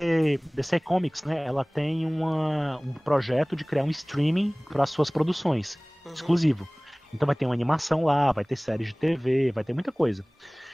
É, DC Comics, né? Ela tem uma, um projeto de criar um streaming para suas produções, Uhum. exclusivo. Então vai ter uma animação lá, vai ter séries de TV, vai ter muita coisa.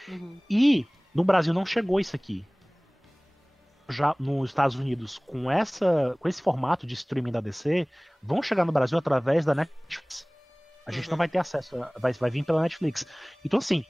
Uhum. E no Brasil não chegou isso aqui. Já nos Estados Unidos, com, essa, com esse formato de streaming da DC, vão chegar no Brasil através da Netflix. A gente Uhum. não vai ter acesso, vai, vai vir pela Netflix. Então, assim,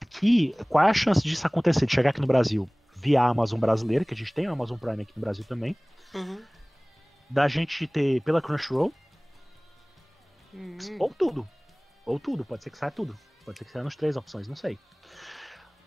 aqui, qual é a chance disso acontecer, de chegar aqui no Brasil via Amazon brasileira, que a gente tem a Amazon Prime aqui no Brasil também, Uhum. da gente ter pela Crunchyroll, Uhum. ou tudo. Ou tudo, pode ser que saia tudo. Pode ser que saia nas três opções, não sei.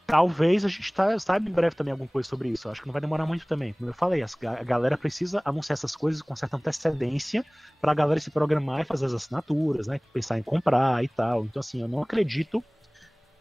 Talvez a gente tá, saiba em breve também alguma coisa sobre isso. Acho que não vai demorar muito também. Como eu falei, a galera precisa anunciar essas coisas com certa antecedência pra galera se programar e fazer as assinaturas, né? Pensar em comprar e tal. Então, assim, eu não acredito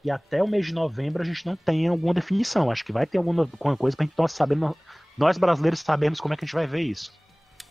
que até o mês de novembro a gente não tenha alguma definição. Acho que vai ter alguma, alguma coisa pra gente nós. Nós brasileiros sabemos como é que a gente vai ver isso.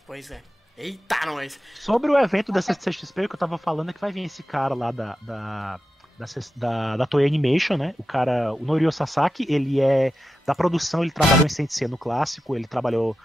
Pois é. Eita, nós! Sobre o evento da CCXP, o que eu tava falando é que vai vir esse cara lá da, da, da, da, da Toei Animation, né? O cara, o Norio Sasaki, ele é da produção, ele trabalhou em Sensei no clássico, ele trabalhou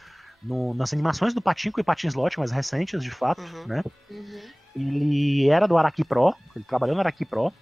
no- nas animações do Patinco e Patins Lot, mais recentes, de fato, Uhum. né? Uhum. Ele era do Araki Pro, ele trabalhou no Araki Pro,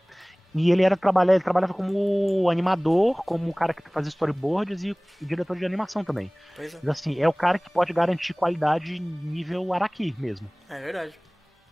e ele era trabalhar, ele trabalhava como animador, como o cara que fazia storyboards e, e diretor de animação também. Pois é. Mas assim, é o cara que pode garantir qualidade nível Araki mesmo. É verdade.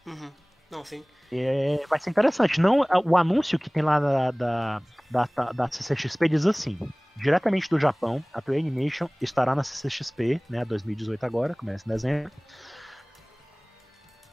Uhum. Não, sim. É, vai ser interessante. Não, o anúncio que tem lá da, da, da, da, CCXP diz assim: diretamente do Japão, a Toei Animation estará na CCXP, né, 2018 agora, começa em dezembro.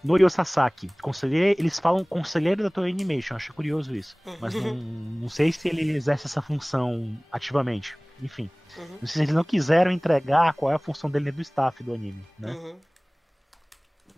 Norio Sasaki, conselheiro, eles falam conselheiro da Toei Animation, acho curioso isso. Mas não, não sei se ele exerce essa função ativamente. Enfim, Uhum. não sei se eles não quiseram entregar qual é a função dele do staff do anime, né? Uhum.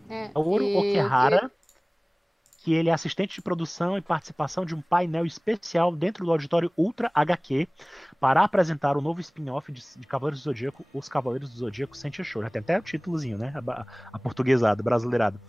É, Kaoru e- Okihara, que ele é assistente de produção e participação de um painel especial dentro do auditório Ultra HQ para apresentar o novo spin-off de, de Cavaleiros do Zodíaco, Os Cavaleiros do Zodíaco Sentia Show. Já tem até o títulozinho, né? A, a portuguesada, brasileirada.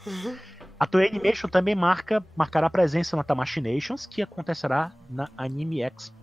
A Toei Animation também marca, marcará presença na Tamashii Nations, que acontecerá na Anime, Ex,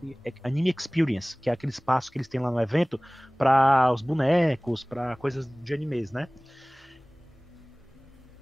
Anime Experience, que é aquele espaço que eles têm lá no evento para os bonecos, para coisas de animes, né?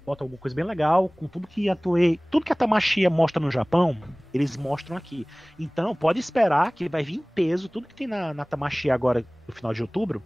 Bota alguma coisa bem legal, com tudo que a Toei, tudo que a Tamashii mostra no Japão, eles mostram aqui. Então, pode esperar que vai vir em peso, tudo que tem na, na Tamashii agora, no final de outubro,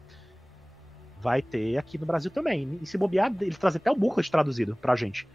vai ter aqui no Brasil também. E se bobear, eles trazem até o booklet traduzido pra gente.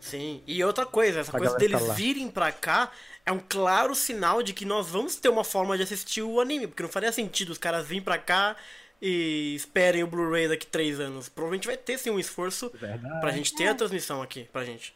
Sim. E outra coisa, essa Pra coisa galera deles tá virem pra cá é um claro sinal de que nós vamos ter uma forma de assistir o anime. Porque não faria sentido os caras virem pra cá e esperem o Blu-ray daqui três anos. Provavelmente vai ter sim um esforço Verdade. pra gente ter a transmissão aqui, pra gente.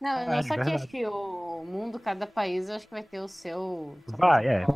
Não, não Verdade, só que acho que o mundo, cada país, eu acho que vai ter o seu. Vai, é.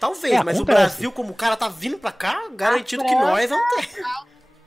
Talvez, É, mas o. Brasil, como o cara tá vindo pra cá, garantido que nós vamos ter.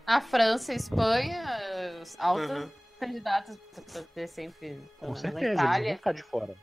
A França, a Espanha, os altos Aham. candidatos pra ter sempre. Com certeza, Itália. ficar de fora.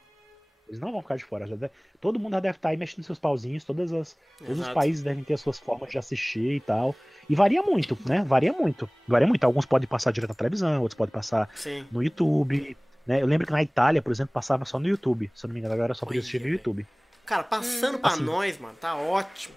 Eles não vão ficar de fora. deve- Todo mundo já deve estar aí mexendo seus pauzinhos, todas as, todos os países devem ter as suas formas de assistir e tal. E varia muito, né? Varia muito. Varia muito. Alguns podem passar direto na televisão, outros podem passar Sim. no YouTube. Né? Eu lembro que na Itália, por exemplo, passava só no YouTube. Se eu não me engano, agora só podia assistir no YouTube. Cara, passando Hum. pra Assim. nós, mano, tá ótimo.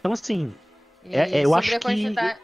Então, assim, É, é, eu sobre acho a que- quantidade-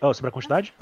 ó, sobre a quantidade?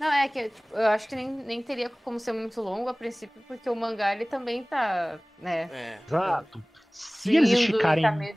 Não, é que tipo, eu acho que nem, nem teria como ser muito longo a princípio, porque o mangá ele também tá, né? É. Exato. Se eles esticarem. tá meio-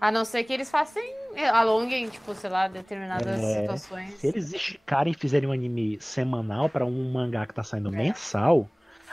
A não ser que eles façam, é, alonguem, tipo, sei lá, determinadas É, situações. Se eles esticarem e fizerem um anime semanal pra um mangá que tá saindo mensal,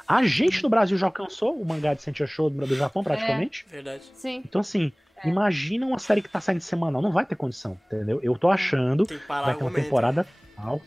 a gente no Brasil já alcançou o mangá de Sentia Show do do Japão, praticamente. Verdade. Sim. Então, assim, É. imagina uma série que tá saindo semanal. Não vai ter condição, entendeu? Eu tô achando Tem que parar vai ter uma momento. temporada tal.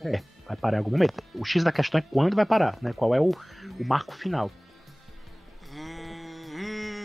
É, vai parar em algum momento. O X da questão é quando vai parar, né? Qual é o, o marco final.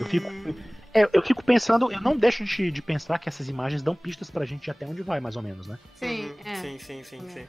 Eu fico-. É, eu fico pensando, eu não deixo de, de pensar que essas imagens dão pistas pra gente até onde vai, mais ou menos, né? Sim, Uhum, é. sim, sim, sim, sim.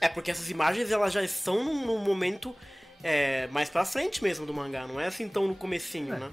É porque essas imagens elas já estão num, num momento é, mais pra frente mesmo do mangá, não é assim tão no comecinho, É. né?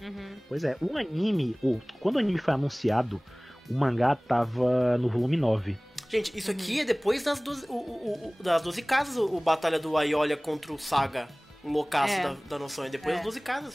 Uhum. Pois é, o anime, o, quando o anime foi anunciado, o mangá tava no volume 9. Gente, isso aqui é depois das 12, o, o- o- das 12 casas, o, o Batalha do Aiolia contra o Saga, o loucaço É. da, da noção, é depois É. das 12 casas.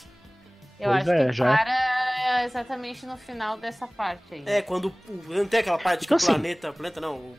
Eu Pois acho é, que já é. para exatamente no final dessa parte aí. É, quando o, não tem aquela parte que Então, o assim- planeta, planeta não, o,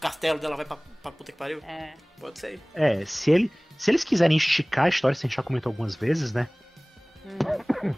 castelo dela vai pra, pra puta que pariu, É. pode ser. É, se, ele, se eles quiserem esticar a história, se a gente já comentou algumas vezes, né? Hum.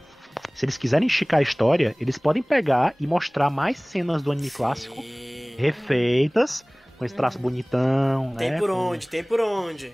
Se eles quiserem esticar a história, eles podem pegar e mostrar mais cenas do anime clássico, Sim. Refeitas, com esse traço Uhum. bonitão, Tem né? por com- onde, tem por onde.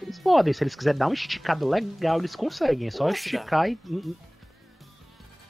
Eles podem, se eles quiserem dar uma esticada legal, eles conseguem. É só Poxa. esticar e, e-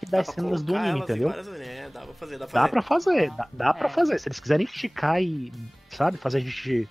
e dar as pra cenas do anime, entendeu? várias- É, dá pra fazer, dá pra Dá fazer. pra fazer, dá, dá pra É. fazer. Se eles quiserem esticar e, sabe, fazer a gente.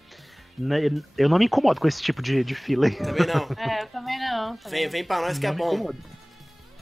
né, Eu não me incomodo com esse tipo de, de filler. Também não. É, eu também não. Também. Vem, vem pra nós que é Não me bom.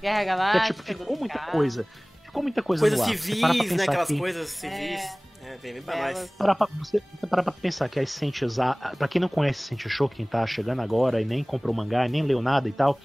Guerra Porque, Galáctica. tipo, ficou muita coisa. Ficou muita coisa Coisas civis, pra né? pensar Aquelas que- coisas civis. É, vem, vem pra Belas. nós. Parar pra, você, parar pra pensar que as Sentias, a- pra quem não conhece Sentia Show, quem tá chegando agora e nem comprou mangá, e nem leu nada e tal,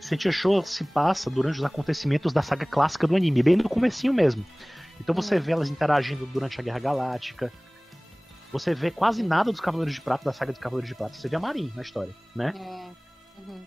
Sentia Show se passa durante os acontecimentos da saga clássica do anime, bem no comecinho mesmo. Então você Hum. vê elas interagindo durante a Guerra Galáctica. Você vê quase nada dos Cavaleiros de Prata, da saga dos Cavaleiros de Prata. Você vê a Marin na história, né? É. Uhum.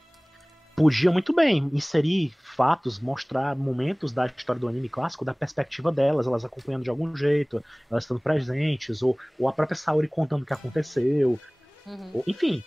Podia muito bem inserir fatos, mostrar momentos da história do anime clássico da perspectiva delas, elas acompanhando de algum jeito, elas estando presentes, ou, ou a própria Saori contando o que aconteceu, Uhum. ou- enfim,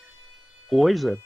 coisa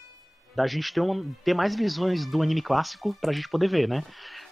da gente ter, ter mais visões do anime clássico pra gente poder ver, né?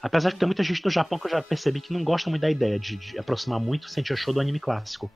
Apesar de ter muita gente no Japão que eu já percebi que não gosta muito da ideia de, de aproximar muito o Sentia Show do anime clássico.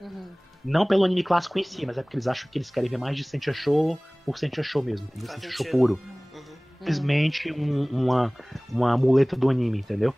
Uhum. Não pelo anime clássico em si, mas é porque eles acham que eles querem ver mais de Sentia Show por Sentia Show mesmo, Sentia Show puro. Uhum, Simplesmente um- uma, uma muleta do anime, entendeu?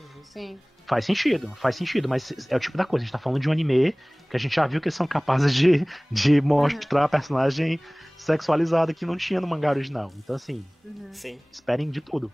uhum. Sim. Faz sentido, faz sentido, mas é o tipo da coisa, a gente tá falando de um anime que a gente já viu que eles são capazes de, de mostrar a personagem sexualizada que não tinha no mangá original. Então, assim, Uhum. Sim, esperem de tudo.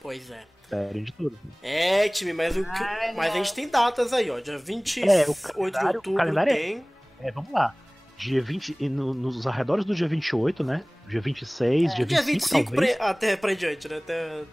pois é. Esperem de tudo. É, time, mas, o que- mas a gente tem datas aí, ó. Dia 28 É, o de calendário- o outubro calendário é- tem. É, vamos lá. Dia 20, e no- nos arredores do dia 28, né? Dia 26, dia 25, Dia 25 talvez. pra, até pra diante, né? Até...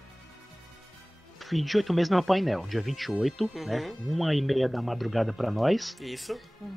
28 mesmo é o painel. Dia 28, Uhum. né? Uma e meia da madrugada pra nós. Isso. Uhum.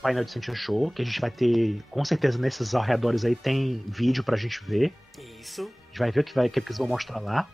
painel de Sentia Show, que a gente vai ter, com certeza nesses arredores aí tem vídeo pra gente ver. Isso. A gente vai ver o que, vai, o que eles vão mostrar lá.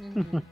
Uhum.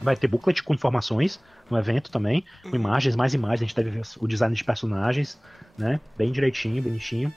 Vai ter booklet com informações no evento também, com Uhum. imagens, mais imagens, a gente deve ver o design de personagens, né? Bem direitinho, bonitinho.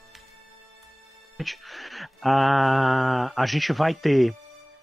A, a gente vai ter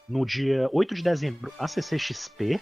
no dia 8 de dezembro a CCXP.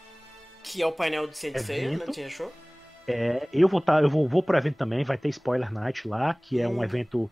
Que é o painel de Sensei, né? Evento. Tinha show? É, eu vou tá, eu vou, vou pro evento também, vai ter Spoiler Night lá, que é um Hum. evento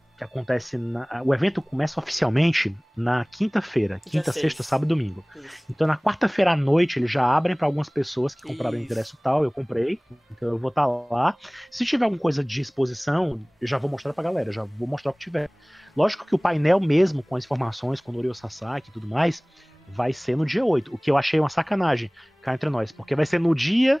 que acontece na, o evento começa oficialmente na quinta-feira, quinta, sexta, sábado e domingo. Isso. Então na quarta-feira à noite eles já abrem para algumas pessoas que compraram Isso. ingresso tal, eu comprei, então eu vou estar lá. Se tiver alguma coisa de exposição, eu já vou mostrar pra galera, já vou mostrar o que tiver. Lógico que o painel mesmo com as informações, com o Norio Sasaki e tudo mais, vai ser no dia 8, o que eu achei uma sacanagem, cá entre nós, porque vai ser no dia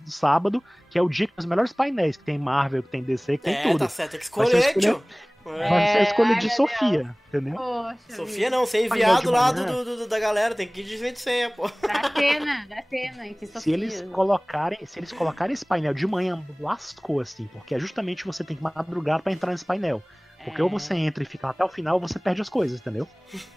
do sábado, que é o dia com os melhores painéis, que tem Marvel, que tem DC, que tem é, tudo. tá certo, tem que escolher, escolher-. É. Vai ser a É, escolha de Sofia, entendeu? Poxa, Sofia não, ser enviado lá do, do- do- da galera, tem que ir de jeito senha, pô. Da Atena, da em que Sofia. Se eles colocarem, se eles colocarem esse painel de manhã, lascou assim, porque é justamente você tem que madrugar pra entrar nesse painel. Porque É, ou você entra e fica até o final, ou você perde as coisas, entendeu?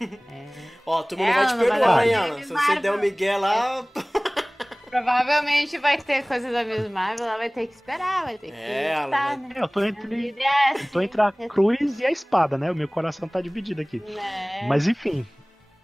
é. Ó, tu não É, vai te perdoar, Ana? Se você der o Miguel lá. Provavelmente vai ter coisa da mesma Marvel, ela vai ter que esperar, vai ter que É, estar, vai- né? É, eu tô entre, é eu tô entre a cruz e a espada, né? O meu coração tá dividido aqui. né? Mas enfim.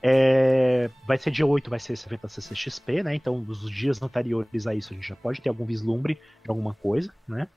é, Vai ser dia 8, vai ser esse evento da CCXP, né? Então, os dias anteriores a isso, a gente já pode ter algum vislumbre de alguma coisa, né?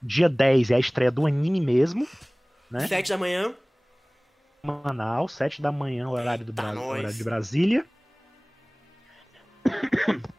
Dia 10 é a estreia do anime mesmo, né? Sete da manhã. Semanal, 7 da manhã, horário, do Bra- horário de Brasília.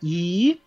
E.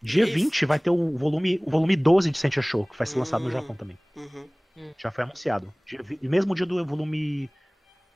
Dia Isso. 20 vai ter o volume, o volume 12 de Sentia Show, que vai ser lançado no Hum. Japão também. Uhum. Já foi anunciado. Dia, mesmo dia do volume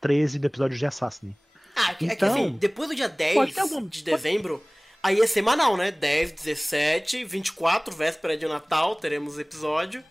13 do episódio de Assassin. Ah, é que, é que Então, assim, depois do dia 10 pode ter algum- de dezembro, aí é semanal, né? 10, 17, 24, véspera de Natal, teremos episódio.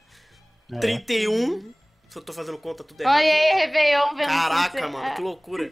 É. 31. Se eu tô fazendo conta tudo errado. Olha aí, Réveillon vendo Caraca, mano, que loucura.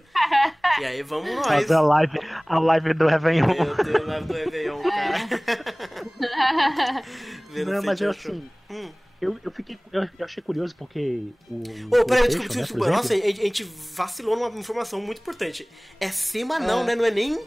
E aí vamos nós. Fazer a live, a live do Réveillon. Meu Deus, live do Réveillon, cara. Vendo Não, mas eu assim. Hum. Eu, eu fiquei. Eu, eu achei curioso porque o. Ô, peraí, PlayStation, desculpa, né, desculpa. Nossa, a gente a gente vacilou numa informação muito importante. É semanal, É. né? Não é nem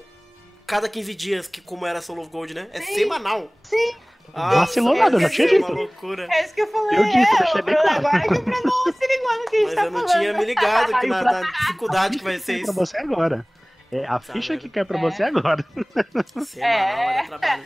cada 15 dias, que como era Soul of Gold, né? É semanal. Sim. Ah, Vacilou nada, eu já tinha é dito. loucura. É isso que eu falei. Eu disse, é, deixei o bem claro. agora que o Bruno não se que a gente Mas tá eu não falando. tinha me ligado que na, pra- na dificuldade que vai ser pra isso. você agora. É a Tá ficha que cai pra É. você agora. Semanal, É. é trabalho.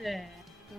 É,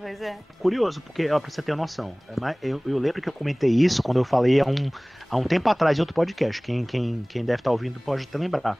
pois é. Curioso, porque, ó, pra você ter uma noção, é eu, eu lembro que eu comentei isso quando eu falei há um, há um tempo atrás em outro podcast. Quem, quem, quem deve estar ouvindo pode até lembrar.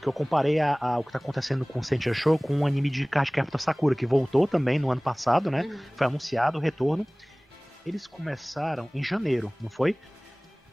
Que eu comparei a, a- o que tá acontecendo com o Sentia Show com um anime de Card Captor Sakura, que voltou também no ano passado, né? Uhum. Foi anunciado o retorno. Eles começaram em janeiro, não foi?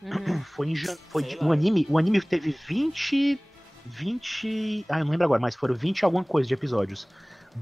Uhum. Foi em jan... foi Sei de- lá. o anime, o anime teve 20 20, ah, eu não lembro agora, mas foram 20 e alguma coisa de episódios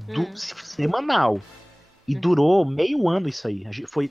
do Hum. semanal. E Uhum. durou meio ano isso aí. A gente- Foi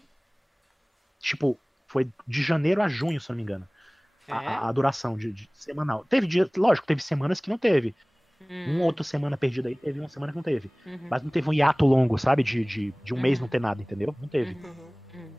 tipo, foi de janeiro a junho, se eu não me engano. A, É? a- a duração de, de semanal. Teve dia, lógico, teve semanas que não teve. Hum, Uma outra semana perdida aí, teve uma semana que não teve. uhum, Mas não teve um hiato longo, sabe? De, de, de um mês Uhum. não ter nada, entendeu? Não teve. uhum, Uhum.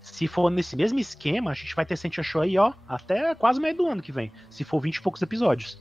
Se for nesse mesmo esquema, a gente vai ter Sentia Show aí, ó, até quase meio do ano que vem. Se for 20 e poucos episódios.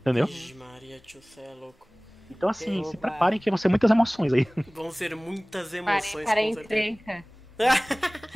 Entendeu? Vixe, Maria, tio, é louco. Então, assim, se preparem que vão ser muitas emoções aí. Vão ser muitas emoções. para a com certeza. encrenca.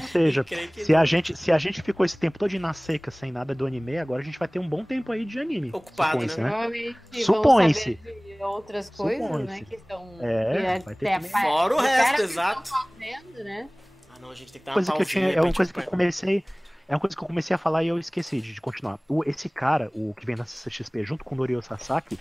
Ou seja, que se não. a, gente, se a gente ficou esse tempo todo na seca sem nada do anime, agora a gente vai ter um bom tempo aí de anime. Ocupado, supõe-se, né? Provavelmente Supõe-se. outras coisas, né? Supõe-se. Que estão. É, que vai ter pa- Fora o resto, que exato. fazendo, né? Ah, não, a gente tem que dar uma coisa que eu tinha, é uma coisa que eu comecei, é uma coisa que eu comecei a falar e eu esqueci de, de continuar. O, esse cara, o que vem da CXP junto com o Norio Sasaki,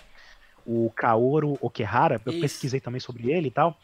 o Kaoru Okehara, eu Isso. pesquisei também sobre ele e tal.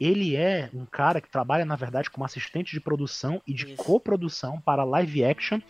Ele é um cara que trabalha, na verdade, como assistente de produção e de Isso. coprodução para live action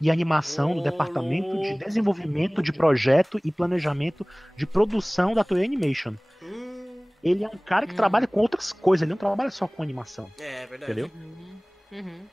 e animação no Ô, departamento de desenvolvimento de projeto e planejamento de produção da Toei Animation. Hum, Ele é um cara que Hum. trabalha com outras coisas, ele não trabalha só com animação. é, é verdade. Entendeu? Uhum. Uhum.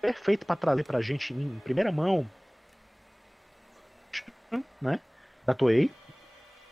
perfeito pra trazer pra gente em primeira mão, né? Da Toei.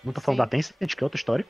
Não tô falando Sim. da Tencent, que é outra história.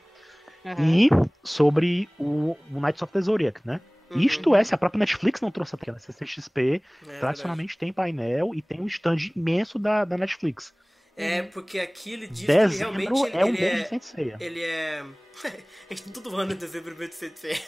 Uhum. E sobre o, o Knights of the Zodiac, né? Uhum. Isto é, se a própria Netflix não trouxe até a CCXP, É tradicionalmente tem painel e tem um stand imenso da, da Netflix. verdade. É, porque aqui ele diz que ele Dezembro realmente é um ele, mês de é, Senseiya. ele é. a gente todo ano em dezembro mês de CTC.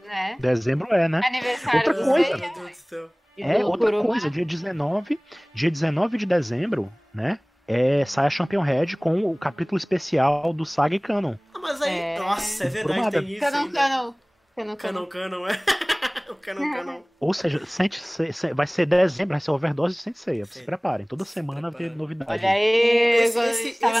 Né? Dezembro é, né? Aniversário Outra do coisa. Seiya Meu Deus do céu. É outra Kuruma. coisa, dia 19, dia 19 de dezembro, né? É, sai a Champion Head com o capítulo especial do Saga e Canon. Ah, mas aí. É. Nossa, é verdade, tem isso. Canon, canon. Canon, Canon, canon. canon, é. o canon, canon. Ou seja, sente, se- se- vai ser dezembro, vai ser overdose de Senseiya. Se preparem, toda Se semana vai ter novidade. Olha aí, Esse- esse- tava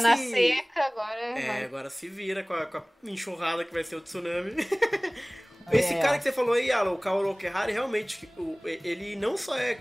na esse- seca, agora. É, vai. agora se vira com a, com a enxurrada que vai ser o tsunami. Esse aí, cara que você falou aí, Alan, o Kaoru Okehara, realmente, o- ele não só é,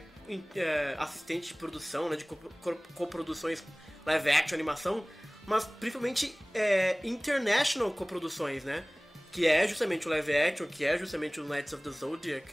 é, assistente de produção, né, de co- co- coproduções live action, animação, mas principalmente é, international coproduções, né? Que é justamente o live action, que é justamente o Knights of the Zodiac.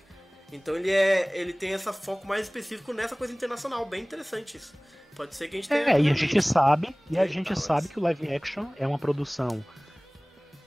Então ele é. ele tem esse foco mais específico nessa coisa internacional, bem interessante isso. Pode ser que a gente tenha. É, e a gente sabe, e a gente nós. sabe que o live action é uma produção.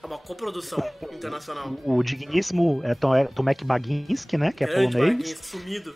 É uma coprodução internacional. O digníssimo é Tom, é Tomek Baginski, né? Que é Grande polonês. Marquinhos, sumido.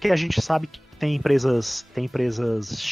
Que a gente sabe que tem empresas, tem empresas chinesas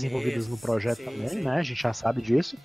Chinesas, envolvidas no projeto sim, também, sim. né? A gente já sabe disso.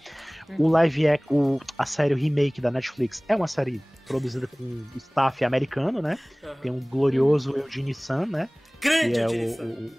O live ac- o, a série o remake da Netflix é uma série produzida com staff americano, né? Aham. Tem um glorioso Eugene Sun, né? Grande Que é o, San. o,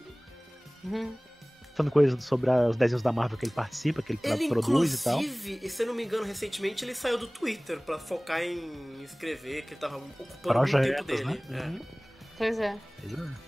Uhum. falando coisas sobre os desenhos da Marvel que ele participa, que ele, Ele, produz e tal. inclusive, e se eu não me engano, recentemente ele saiu do Twitter pra focar em escrever, que ele tava ocupando muito tempo dele. né? é. Uhum. Pois é. Pois é.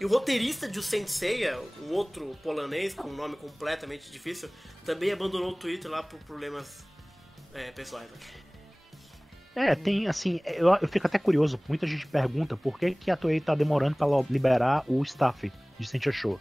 E o roteirista de O Senseiya, um outro polonês com um nome completamente difícil, também abandonou o Twitter lá por problemas é, pessoais. né? É, tem assim, eu, eu fico até curioso, muita gente pergunta por que, que a Toei tá demorando pra lo- liberar o staff de Sentia Show.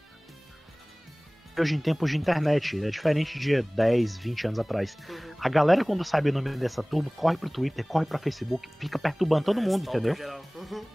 Hoje em tempos de internet, é diferente de 10, 20 anos atrás. Uhum. A galera, quando sabe o nome dessa turma, corre pro Twitter, corre pra Facebook, fica perturbando todo mundo, Stalker entendeu? Geral. Uhum.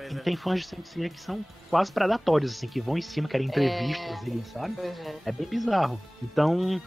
Pois E é. tem fãs de Sensei que são quase predatórios, assim, que vão em cima, querem entrevistas e sabe? É. É bem bizarro. Então,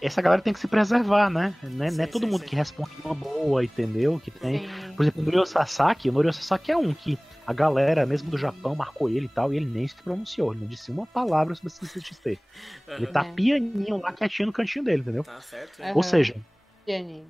essa galera tem que se preservar, né? Não é, não é Sim, todo sim, mundo sim. que responde uma boa, entendeu? Que tem. Sim. Por exemplo, o Norio Sasaki, o Norio Sasaki é um que a galera, mesmo do Japão, marcou ele e tal, e ele nem se pronunciou, ele não disse uma palavra sobre esse CXT. Ele tá É. pianinho lá quietinho no cantinho dele, entendeu? Tá certo. É. Ou seja, Pianinho.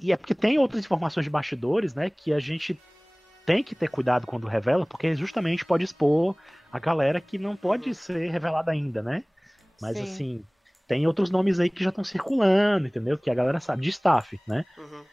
e é porque tem outras informações de bastidores, né, que a gente tem que ter cuidado quando revela, porque justamente pode expor a galera que não pode ser revelada ainda, né? Mas Sim. assim, tem outros nomes aí que já estão circulando, entendeu? Que a galera sabe, de staff, né? Uhum.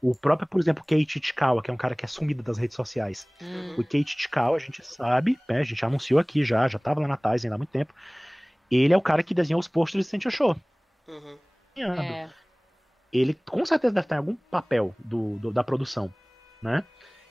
O próprio, por exemplo, Keiichi Chikawa, que é um cara que é sumido das redes sociais. Hum. O Keiichi Chikawa, a gente sabe, né, a gente anunciou aqui já, já tava lá na Tizen há muito tempo. Ele é o cara que desenhou os posters de Sensei Show. Uhum. É. Ele com certeza deve estar em algum papel do, do- da produção, né?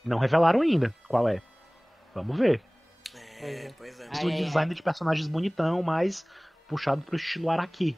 Não revelaram ainda qual é. Vamos ver. É, pois é. O ai, design de personagens bonitão, mas puxado pro estilo Araki,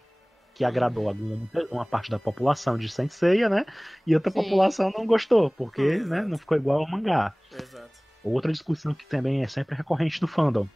que agradou alguma, uma parte da população de Senseiya, né? E outra Sim. população não gostou, porque Exato. né, não ficou igual ao mangá. Exato. Outra discussão que também é sempre recorrente no fandom.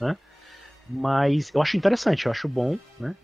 Uhum. Mas eu acho interessante, eu acho bom, né?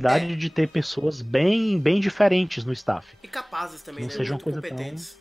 Verdade de ter pessoas bem, bem diferentes no staff. E capazes também, Não né? seja uma Muito coisa tão- competentes.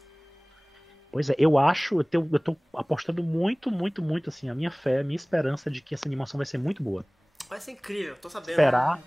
Pois é, eu acho, eu, tenho- eu tô apostando muito, muito, muito, assim, a minha fé, a minha esperança de que essa animação vai ser muito boa. Vai ser incrível, tô sabendo. Esperar.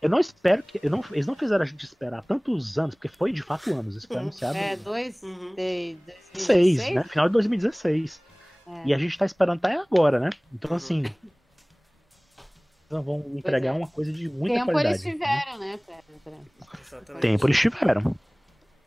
Eu não espero que. Eu não, eles não fizeram a gente esperar tantos anos, porque foi de fato anos. Isso foi Uhum. anunciado É, dois Uhum. de 2016, 2016? né? Final de 2016. É. E a gente tá esperando até agora, né? Então, Uhum. assim. Eles vão entregar é. uma coisa de muita Tempo qualidade. eles tiveram, né? Pra... Exatamente. Tempo eles tiveram.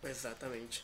Exatamente.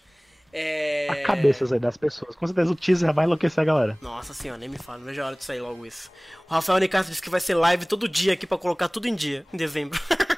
É... A cabeças aí das pessoas. Com certeza o teaser vai enlouquecer a galera. Nossa senhora, nem me fala, não vejo a hora de sair logo isso. O Rafael Nicasso disse que vai ser live todo dia aqui pra colocar tudo em dia, em dezembro.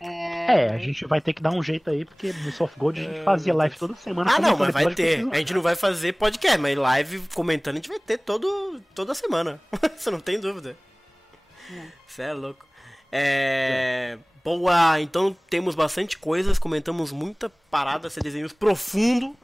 É, a gente vai ter que dar um jeito aí, porque no Soft Gold a gente fazia live toda semana. ah, não, mas vai ter. A gente não vai fazer podcast, mas live comentando a gente vai ter todo, toda semana. Você não tem dúvida. Você é louco. É. Boa, então temos bastante coisas, comentamos muita parada, esse desenhos profundo.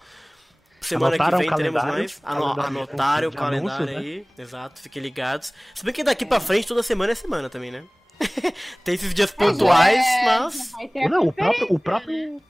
Semana Anotaram que vem teremos mais. Ano, anotaram o calendário anúncios, né? aí. Exato, fiquem ligados. Se bem que daqui pra frente toda semana é semana também, né? Tem esses dias pontuais, É, mas. Não, o próprio, o né? próprio,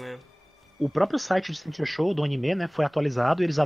É. o próprio site de Sentia Show do anime, né, foi atualizado e eles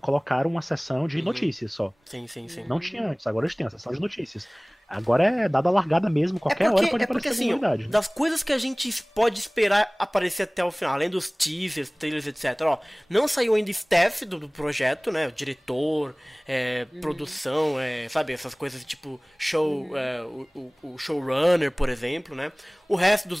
colocaram uma seção de Uhum. notícias só. Sim, sim, sim. Não tinha antes, agora eles têm a seção de notícias. Agora é dada a largada mesmo, qualquer hora pode é porque aparecer assim, alguma novidade. né? das coisas que a gente pode esperar aparecer até o final, além dos teasers, trailers, etc. Ó, não saiu ainda staff do, do projeto, né? O diretor, é, produção, é, sabe? Essas coisas tipo show, é, o, o- o showrunner, por exemplo, né? O resto dos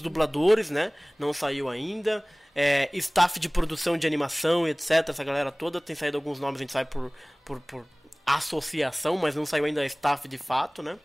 dubladores, né? Não saiu ainda. É, staff de produção de animação, etc. Essa galera toda tem saído alguns nomes, a gente sai por, por, por associação, mas não saiu ainda staff de fato, né?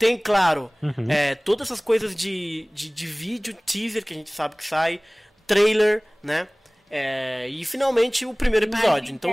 Tem, claro, Uhum. é, todas essas coisas de, de, de vídeo, teaser que a gente sabe que sai, trailer, né? É, e finalmente o primeiro episódio. Então,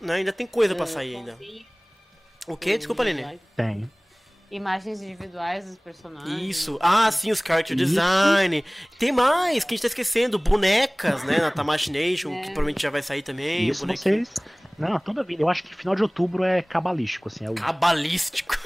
né, ainda tem coisa pra sair ainda. O que? Desculpa, Lene. Tem. imagens individuais dos personagens. Isso. Ah, sim, os character Isso. design. Tem mais, que a gente tá esquecendo. Bonecas, né? Na Tamashii Nation, É. que provavelmente já vai sair também. Isso vocês. Não, toda vida. Eu acho que final de outubro é cabalístico, assim. É o, Cabalístico.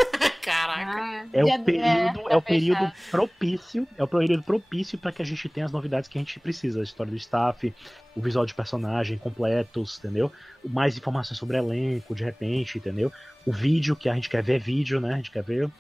Caraca. Ah, é dia- o período, pra é o período fechar. propício, é o período propício para que a gente tenha as novidades que a gente precisa, a história do staff, o visual de personagem completos, entendeu? Mais informações sobre elenco, de repente, entendeu? O vídeo, que a gente quer ver vídeo, né? A gente quer ver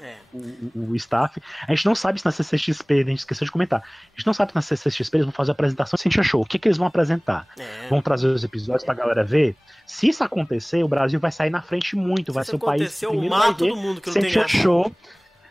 É. o, o- o staff. A gente não sabe se na CCXP, a gente esqueceu de comentar. A gente não sabe se na CCXP eles vão fazer a apresentação se a gente achou. O que, que eles vão apresentar? É. Vão trazer os episódios pra galera ver? Se isso acontecer, o Brasil vai sair na frente muito. Vai Se ser o país que aconteceu, primeiro vai ver mundo que não tem Sentia graça. Show.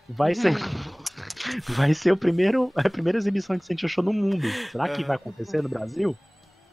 Vai ser. Vai ser o primeiro, a primeira exibição de Sentia Show no mundo. Será que É. vai acontecer no Brasil?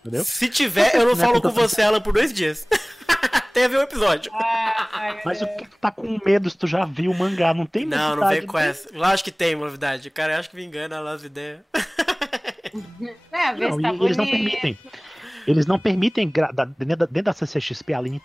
Entendeu? Se tiver, eu não falo com você, Alan, por dois dias. Até ver o episódio. Ai, Mas o que tu tá com medo se tu já viu o mangá? Não tem Não, não necessidade vem com essa. Lógico que tem novidade. O cara acha que me engana lá as ideias. É, vê Não, se tá e eles não permitem. Eles não permitem, dentro da, CCXP, a Aline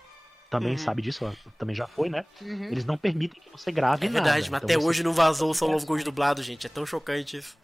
também Uhum. sabe disso, também já foi, né? Uhum. Eles não permitem que você grave É nada. verdade, mas Então até você- hoje não vazou o Soul of Gold dublado, gente. É tão chocante isso.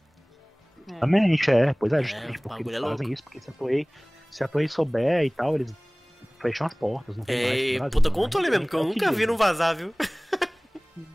Exatamente, é. Pois é, justamente o porque eles é fazem louco. isso, porque se a Toei, se a Toei souber e tal, eles fecham as portas, não tem mais. É, Brasil, puta, ali Mas mesmo, porque eu é que nunca vi não vazar, viu?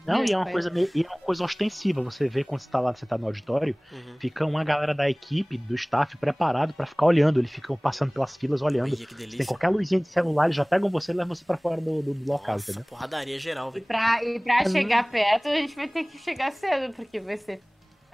Não, e é uma coisa meio, e é uma coisa ostensiva. Você vê quando você tá lá sentado no auditório, Uhum. fica uma galera da equipe, do staff, preparado pra ficar olhando. Eles ficam passando pelas filas olhando. Olha que tem qualquer luzinha de celular, eles já pegam você e levam você pra fora do, do, do local, Nossa, entendeu? porradaria geral, E velho. pra, e pra Uhum. chegar perto, a gente vai ter que chegar cedo, porque vai ser.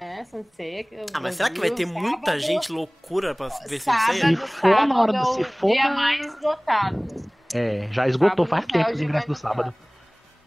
É. Ah, mas será que vai ter muita gente loucura pra ver se Sábado, isso aí? Se for na hora do- é se for dia mais lotado. É, já esgotou Sábado faz é tempo o os ingressos do sábado.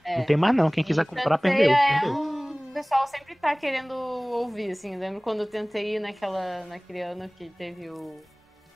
É. Não tem mais não. Quem quiser E comprar, Sensei perdeu. é perdeu. um- O pessoal sempre tá querendo ouvir, assim. Eu lembro quando eu tentei ir naquela, naquele ano que teve o.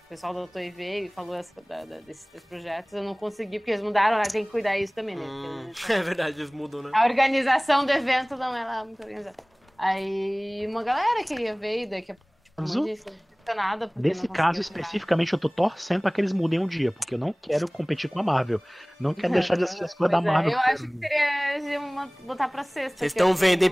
O pessoal da Toei veio e falou essa, da- da- desses três projetos. Eu não consegui, porque eles mudaram lá, tem que cuidar isso também, né? Hum, Porque é verdade, eles mudam, né? A organização do evento não é lá muito organizada. Aí uma galera queria ver, e daqui a pouco, tipo, um monte de porque Nesse caso especificamente, eu tô torcendo pra que eles mudem um dia, porque eu não quero competir com a Marvel. Não quero deixar de assistir as coisas da é, Marvel. Eu acho que seria uma- botar pra sexta. Vocês que é estão o- vendo, hein,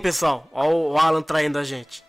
pessoal? Ó o Alan traindo a gente.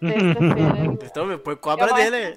Vocês estão vendo? Põe Eu cobra acho dele aí.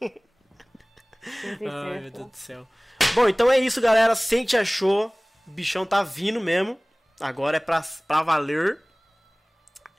Ai, meu. Deus do céu. Bom, então é isso, galera. Sente achou. O bichão tá vindo mesmo. Agora é pra, pra valer.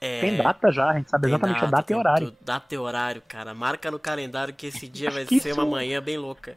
É, Tem data já, a gente sabe tem exatamente a data e horário. tudo. Data e horário, cara. Marca no calendário que esse dia vai ser isso- uma manhã bem louca.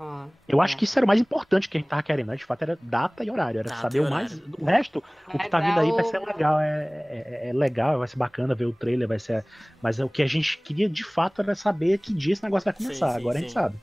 Ah, Eu acho que isso era o mais importante que a gente tava querendo, né? De fato, era data e horário. Era Data saber o mais. O resto, o que Vai tá vindo aí vai ser legal. É, é- é legal, vai ser bacana ver o trailer, vai ser. Mas é o que a gente queria de fato era saber que dia esse negócio vai começar. Sim, sim, Agora a gente sim. sabe.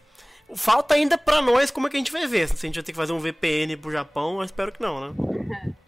Falta ainda pra nós como é que a gente vai ver. Se a gente vai ter que fazer um VPN pro Japão, eu espero que não, né?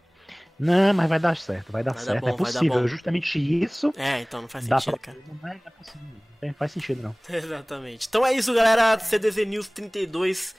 Não, mas vai dar certo, vai dar Vai dar certo. bom, é dar possível. bom. Justamente isso É, então não faz sentido, pra. cara. Não é, não é possível. Não faz sentido, não. Exatamente. Então é isso, galera. CDZ News 32.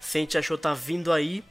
Sente achou tá vindo aí.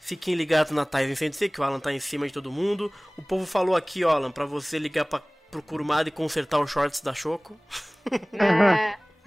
Fiquem ligados na Tyson Sensei, que o Alan tá em cima de todo mundo. O povo falou aqui, ó, Alan, pra você ligar pra, pro Kurumada e consertar os shorts da Choco. É,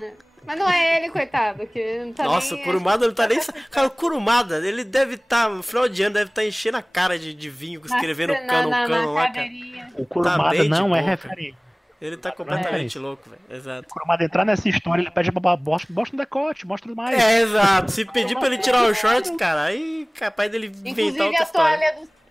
é. Mas não é ele, coitado, que não tá Nossa, nem... o Kurumada não tá nem. Cara, o Kurumada, ele deve estar. no final de ano, deve estar enchendo a cara de, de vinho, na- escrevendo na- cano, na- cano na lá, cara. O Kurumada bem de não é referência. Ele tá É completamente isso. louco, velho. Exato. O Kurumada entrar nessa história, ele pede pra mostra, mostra um decote, mostra mais. É, exato. Se pedir pra ele tirar os shorts, cara, aí capaz dele inventar Inclusive outra a história. toalha do...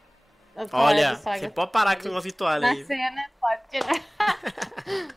A toalha Olha, do Saga. você pode parar com uma toalha Na aí. cena, pode tirar.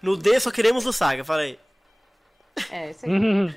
No D só queremos no Saga, fala aí. É, isso aí. Uhum.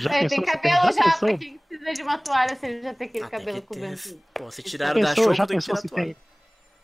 Já É, tem cabelo já, pensou? pra quem precisa de uma toalha, você já tem aquele Ah, tem cabelo ter coberto. Pô, se Já tiraram da pensou, show, já tem que pensou se toalha. tem.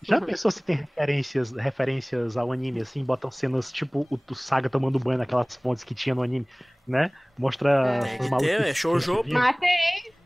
Já pensou se tem referências, referências ao anime, assim, botam cenas tipo o, o Saga tomando banho naquelas fontes que tinha no anime, né? Mostra É. Tem os malucos. ter, é shoujo. Mas tem.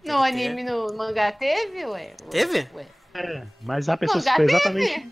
Tem No anime, no mangá, teve, ué? Teve? Ué. É, mas a pessoa Mangá foi teve.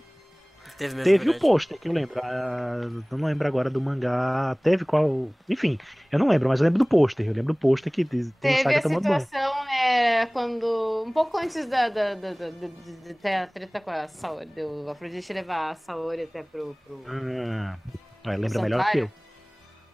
Teve mesmo. Teve o pôster que eu lembro. ah, eu não lembro agora do mangá. Teve qual. Enfim, eu não lembro, mas eu lembro do pôster. Eu lembro do pôster que diz- tem o Teve Saga a tomando banho. situação, né, quando. Um pouco antes da, da, da, da- de, de ter a treta com a Saori, do Afrodite levar a Saori até pro. pro... Ah, é, lembra melhor que eu.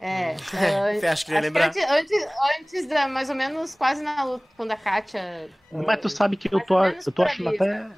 É. Você acha que ia acho lembrar? antes, antes, antes da. Mais ou menos quase na luta, quando a Katia. Mas tu sabe que eu tô, eu tô achando ali, até.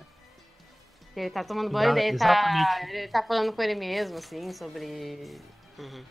Que ele tá tomando banho, ele tá, ele tá falando com ele mesmo, assim, sobre. Uhum.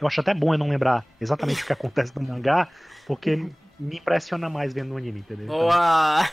Eu acho até bom eu não lembrar exatamente o que acontece no mangá, porque me impressiona mais vendo no anime, entendeu? Então, Boa!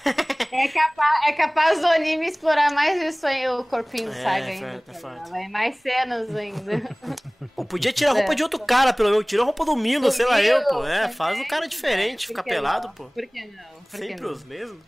É capaz, é capaz do anime explorar mais isso aí, o corpinho do É, Saga é ainda. é tá? Vai mais cenas ainda. Pô, podia tirar a roupa É. de outro cara, pelo menos. Tira a roupa do Milo, Do sei lá Milo, eu, pô. É, faz o cara diferente, ficar pelado, não? pô. Por que não? Por Sempre que não? os mesmos.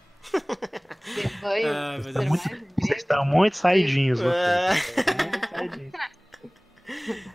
De banho, Ah, mas é muito- Vocês estão muito saidinhos, vocês. É. Muito saidinhos.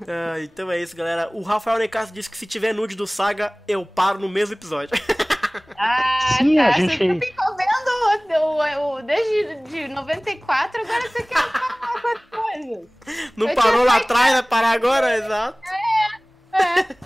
Ah, então é isso, galera. O Rafael Necasso disse que se tiver nude do Saga, eu paro no mesmo episódio. Ah, Sim, tá. a gente- Você ficou vendo o, o, o- desde de 94, agora você quer falar com as coisas. Não Eu parou lá atrás, vai parar agora? Exato. É,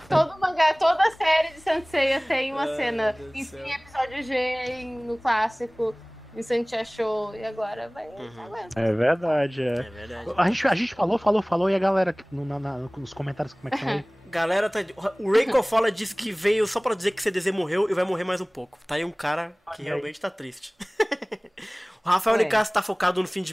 todo mangá, toda série de Senseiya tem uma Ai, cena. Em episódio G, em- no clássico, em Santia Show, e agora vai. Uhum. tá. É verdade, É é. verdade. A gente, a gente falou, falou, falou, e a galera no- na- na- nos comentários, como é que aí? Galera, tá... o Reiko Fala disse que veio só pra dizer que CDZ morreu e vai morrer mais um pouco. Tá aí um cara que realmente tá triste. o Rafael Ué. Nicasso tá focado no fim de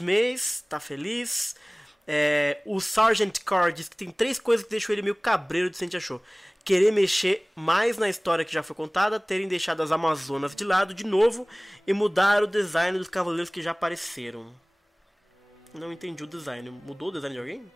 mês, tá feliz. É, o Sargent Carr diz que tem três coisas que deixam ele meio cabreiro de Sente achou. Querer mexer mais na história que já foi contada, terem deixado as Amazonas de lado de novo e mudar o design dos cavaleiros que já apareceram. Não entendi o design. Mudou o design de alguém?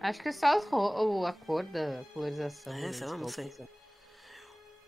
Acho que só ro- o- a cor da colorização. É, sei lá, não sei.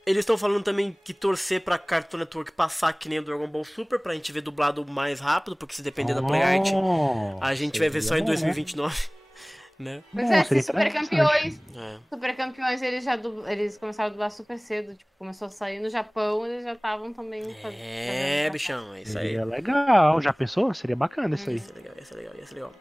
Eles estão falando também que torcer pra Cartoon Network passar que nem o Dragon Ball Super pra gente ver dublado mais rápido, porque se depender da Play Art, Oh, a gente vai ver só em seria bom, né? 2029, né? Mas Bom, é, esses super campeões. É. Super campeões, eles já eles começaram a dublar super cedo. Tipo, começou a sair no Japão, eles já estavam também É, bichão, é isso aí. Seria legal, já pensou? Seria bacana isso aí. Isso é legal, isso é legal, isso é legal.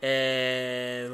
É...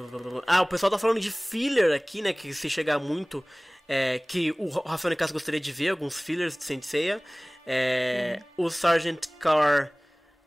Ah, o pessoal tá falando de filler aqui, né? Que se chegar muito. É, que o Rafael Nicasso gostaria de ver alguns fillers de Senseiya. É, O Sargent Carr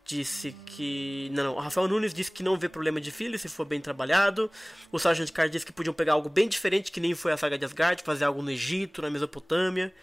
disse que. Não, não, o Rafael Nunes disse que não vê problema de filler se for bem trabalhado. O Sargent Carr disse que podiam pegar algo bem diferente, que nem foi a saga de Asgard, fazer algo no Egito, na Mesopotâmia.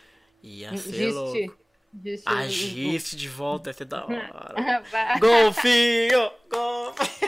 Ia ser Giste. louco. Giste. A Giste de volta, ia ser da hora. Golfinho! Golfinho!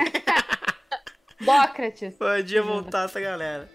Sócrates. Podia voltar essa galera.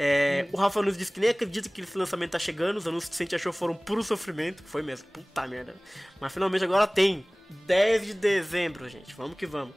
É, o Rafa Nunes disse que nem acredita que esse lançamento tá chegando. Os anúncios que a gente achou foram puro sofrimento. Foi mesmo, puta merda. Mas finalmente agora tem. 10 de dezembro, gente. Vamos que vamos.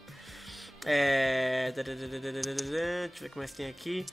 É... Deixa eu ver o que mais tem aqui.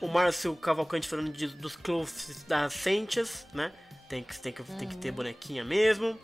O Márcio Cavalcante falando de- dos clothes das Sentias, né? Tem que, tem, que, tem que ter bonequinha mesmo.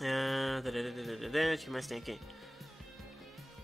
Ah, O que mais tem aqui?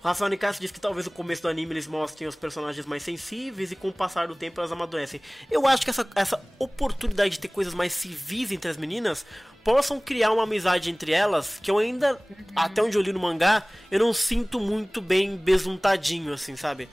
Rafael Nicasso diz que talvez no começo do anime eles mostrem os personagens mais sensíveis e com o passar do tempo elas amadurecem. Eu acho que essa, essa oportunidade de ter coisas mais civis entre as meninas possam criar uma amizade entre elas que eu ainda, até onde eu li no mangá, eu não sinto muito bem besuntadinho, assim, sabe?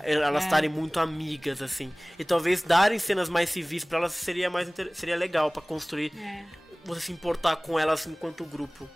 Elas É. estarem muito amigas, assim. E talvez darem cenas mais civis pra elas seria mais seria legal pra construir É. você se importar com elas enquanto grupo.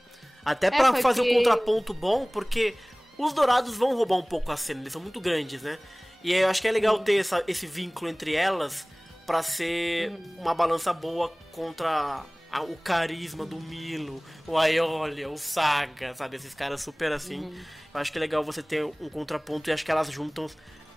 Até É, pra foi fazer que- um contraponto bom, porque os dourados vão roubar um pouco a cena, eles são muito grandes, né? E eu acho que é legal ter essa- esse vínculo entre elas pra ser uma balança boa contra a- o carisma do Milo, o Aeolia, o Saga, sabe? Esses caras super assim. Eu acho que é legal você ter um contraponto e acho que elas juntam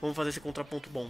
vão fazer esse contraponto bom.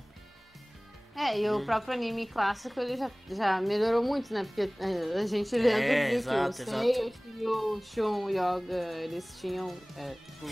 É, e o Hum. próprio anime clássico ele já, já melhorou muito, né? Porque é, a gente lendo É, viu exato, que o. Sei, o Shun, o Yoga, eles tinham. é, tipo,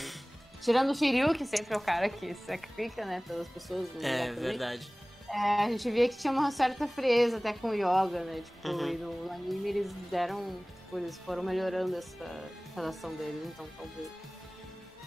tirando o Shiryu, que sempre é o cara que sacrifica, né, pelas pessoas. É, verdade. é, a gente via que tinha uma certa frieza até com o Yoga, né? Tipo, Uhum. e no, anime eles deram. Tipo, eles foram melhorando essa relação deles, então talvez.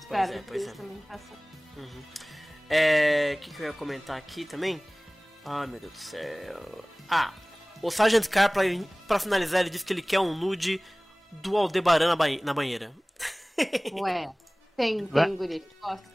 Espero é, que pois eles é. também façam. Uhum. É. O que, que eu ia comentar aqui também? Ai meu Deus do céu. Ah, o Sargent Carr, pra, pra finalizar, ele disse que ele quer um nude do Aldebaran na, banhe- na banheira. Ué, tem, tem guri que gosta.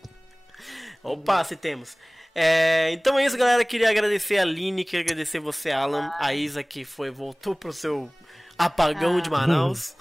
Opa, se temos. É, então é isso, galera. Queria agradecer a Aline, queria agradecer você, Alan, a Isa que foi, voltou pro seu apagão Ah. de Manaus,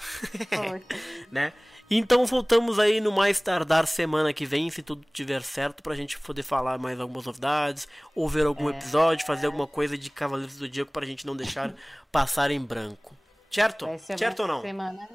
Poxa. né? Então voltamos aí no mais tardar semana que vem, se tudo tiver certo, pra gente poder falar mais algumas novidades, ou ver algum episódio, fazer alguma coisa de Cavaleiros do Zodíaco pra gente não deixar passar em branco. Certo? Certo ou não? Semana...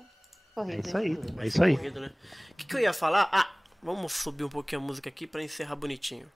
É Corrida. isso aí, é isso aí. corrido, né? O que, que eu ia falar? Ah, vamos subir um pouquinho a música aqui pra encerrar bonitinho.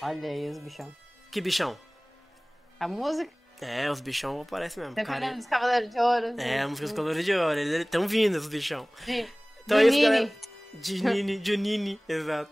Olha aí os bichão. Que bichão? A música, É, os bichão aparecem mesmo. dependendo Cara, dos Cavaleiros de Ouro. é, a música dos Colores de Ouro. Eles estão vindo, os bichão. De, Então do é isso, Nini. galera. De Nini, de Nini, exato.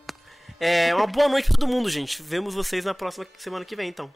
É, uma boa noite pra todo mundo, gente. Vemos vocês na próxima semana que vem, então.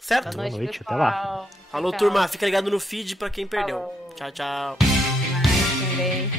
Certo? Boa noite, noite, até pessoal. lá. Alô, Tchau. turma. Fica ligado no feed pra quem perdeu. Falou. Tchau, tchau. Quem vem.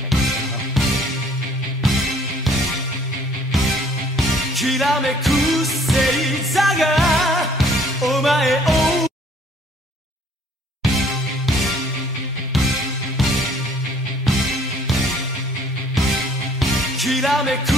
きらめく